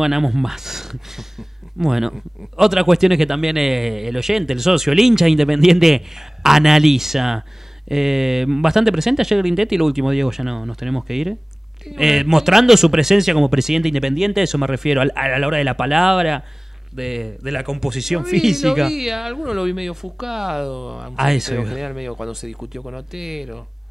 ganamos más. bueno, otra cuestión es que también eh, el oyente, el socio, el hincha independiente analiza. Eh, bastante presente ayer Grindetti, lo último, Diego, ya no nos tenemos que ir. Eh, mostrando su presencia como presidente independiente, eso me refiero, a, la hora de la palabra, de, de la composición Lo vi, física. Lo vi, a algunos lo vi medio ofuscado, a Ah, eso. general medio cuando se discutió con Otero.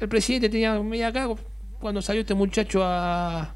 El presidente tenía media acá, cuando salió este muchacho a,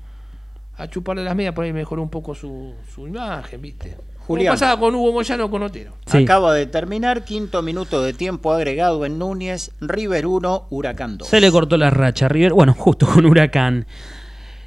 a chuparle las medias, por ahí mejoró un poco su, su imagen, ¿viste? Julián. Pasaba con Hugo Moyano o con Otero. Sí. Acaba de terminar, quinto minuto de tiempo agregado en Núñez, River 1, Huracán 2. Se le cortó la racha a River, bueno, justo con Huracán.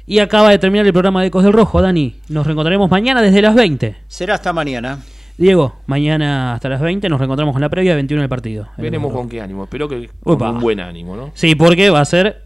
Y acaba de terminar el programa de Ecos del Rojo, Dani. Nos reencontraremos mañana desde las 20. Será hasta mañana. Diego, mañana hasta las 20 nos reencontramos con la previa 21 del partido. Veremos con qué ánimo, espero que con un buen ánimo, ¿no? Sí, porque va a ser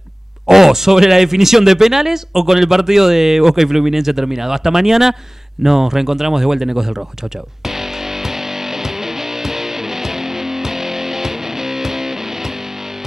o sobre la definición de penales o con el partido de Boca y Fluminense terminado. Hasta mañana nos reencontramos de vuelta en Ecos del Rojo. Chau, chau.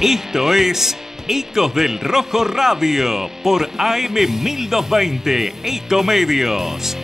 Esto es Ecos del Rojo Radio por AM 1220 Ecomedios.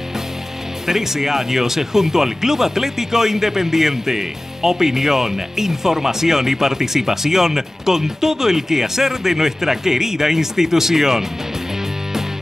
13 años junto al Club Atlético Independiente. Opinión, información y participación con todo el quehacer de nuestra querida institución.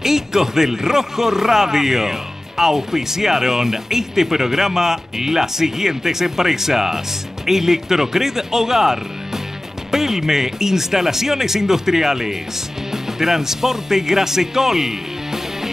Ecos del Rojo Radio. Auspiciaron este programa las siguientes empresas. Electrocred Hogar. Pelme Instalaciones Industriales. Transporte Grasecol.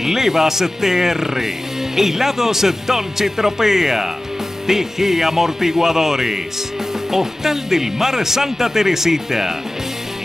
Levas TR. Helados Dolce Tropea. TG Amortiguadores. Hostal del Mar Santa Teresita.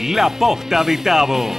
La Posta de Tabo.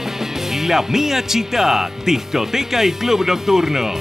La Mía Chita, discoteca y club nocturno.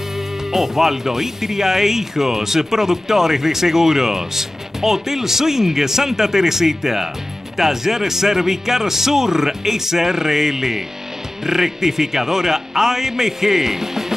Osvaldo Itria e Hijos, productores de seguros. Hotel Swing Santa Teresita. Taller Cervicar Sur SRL. Rectificadora AMG.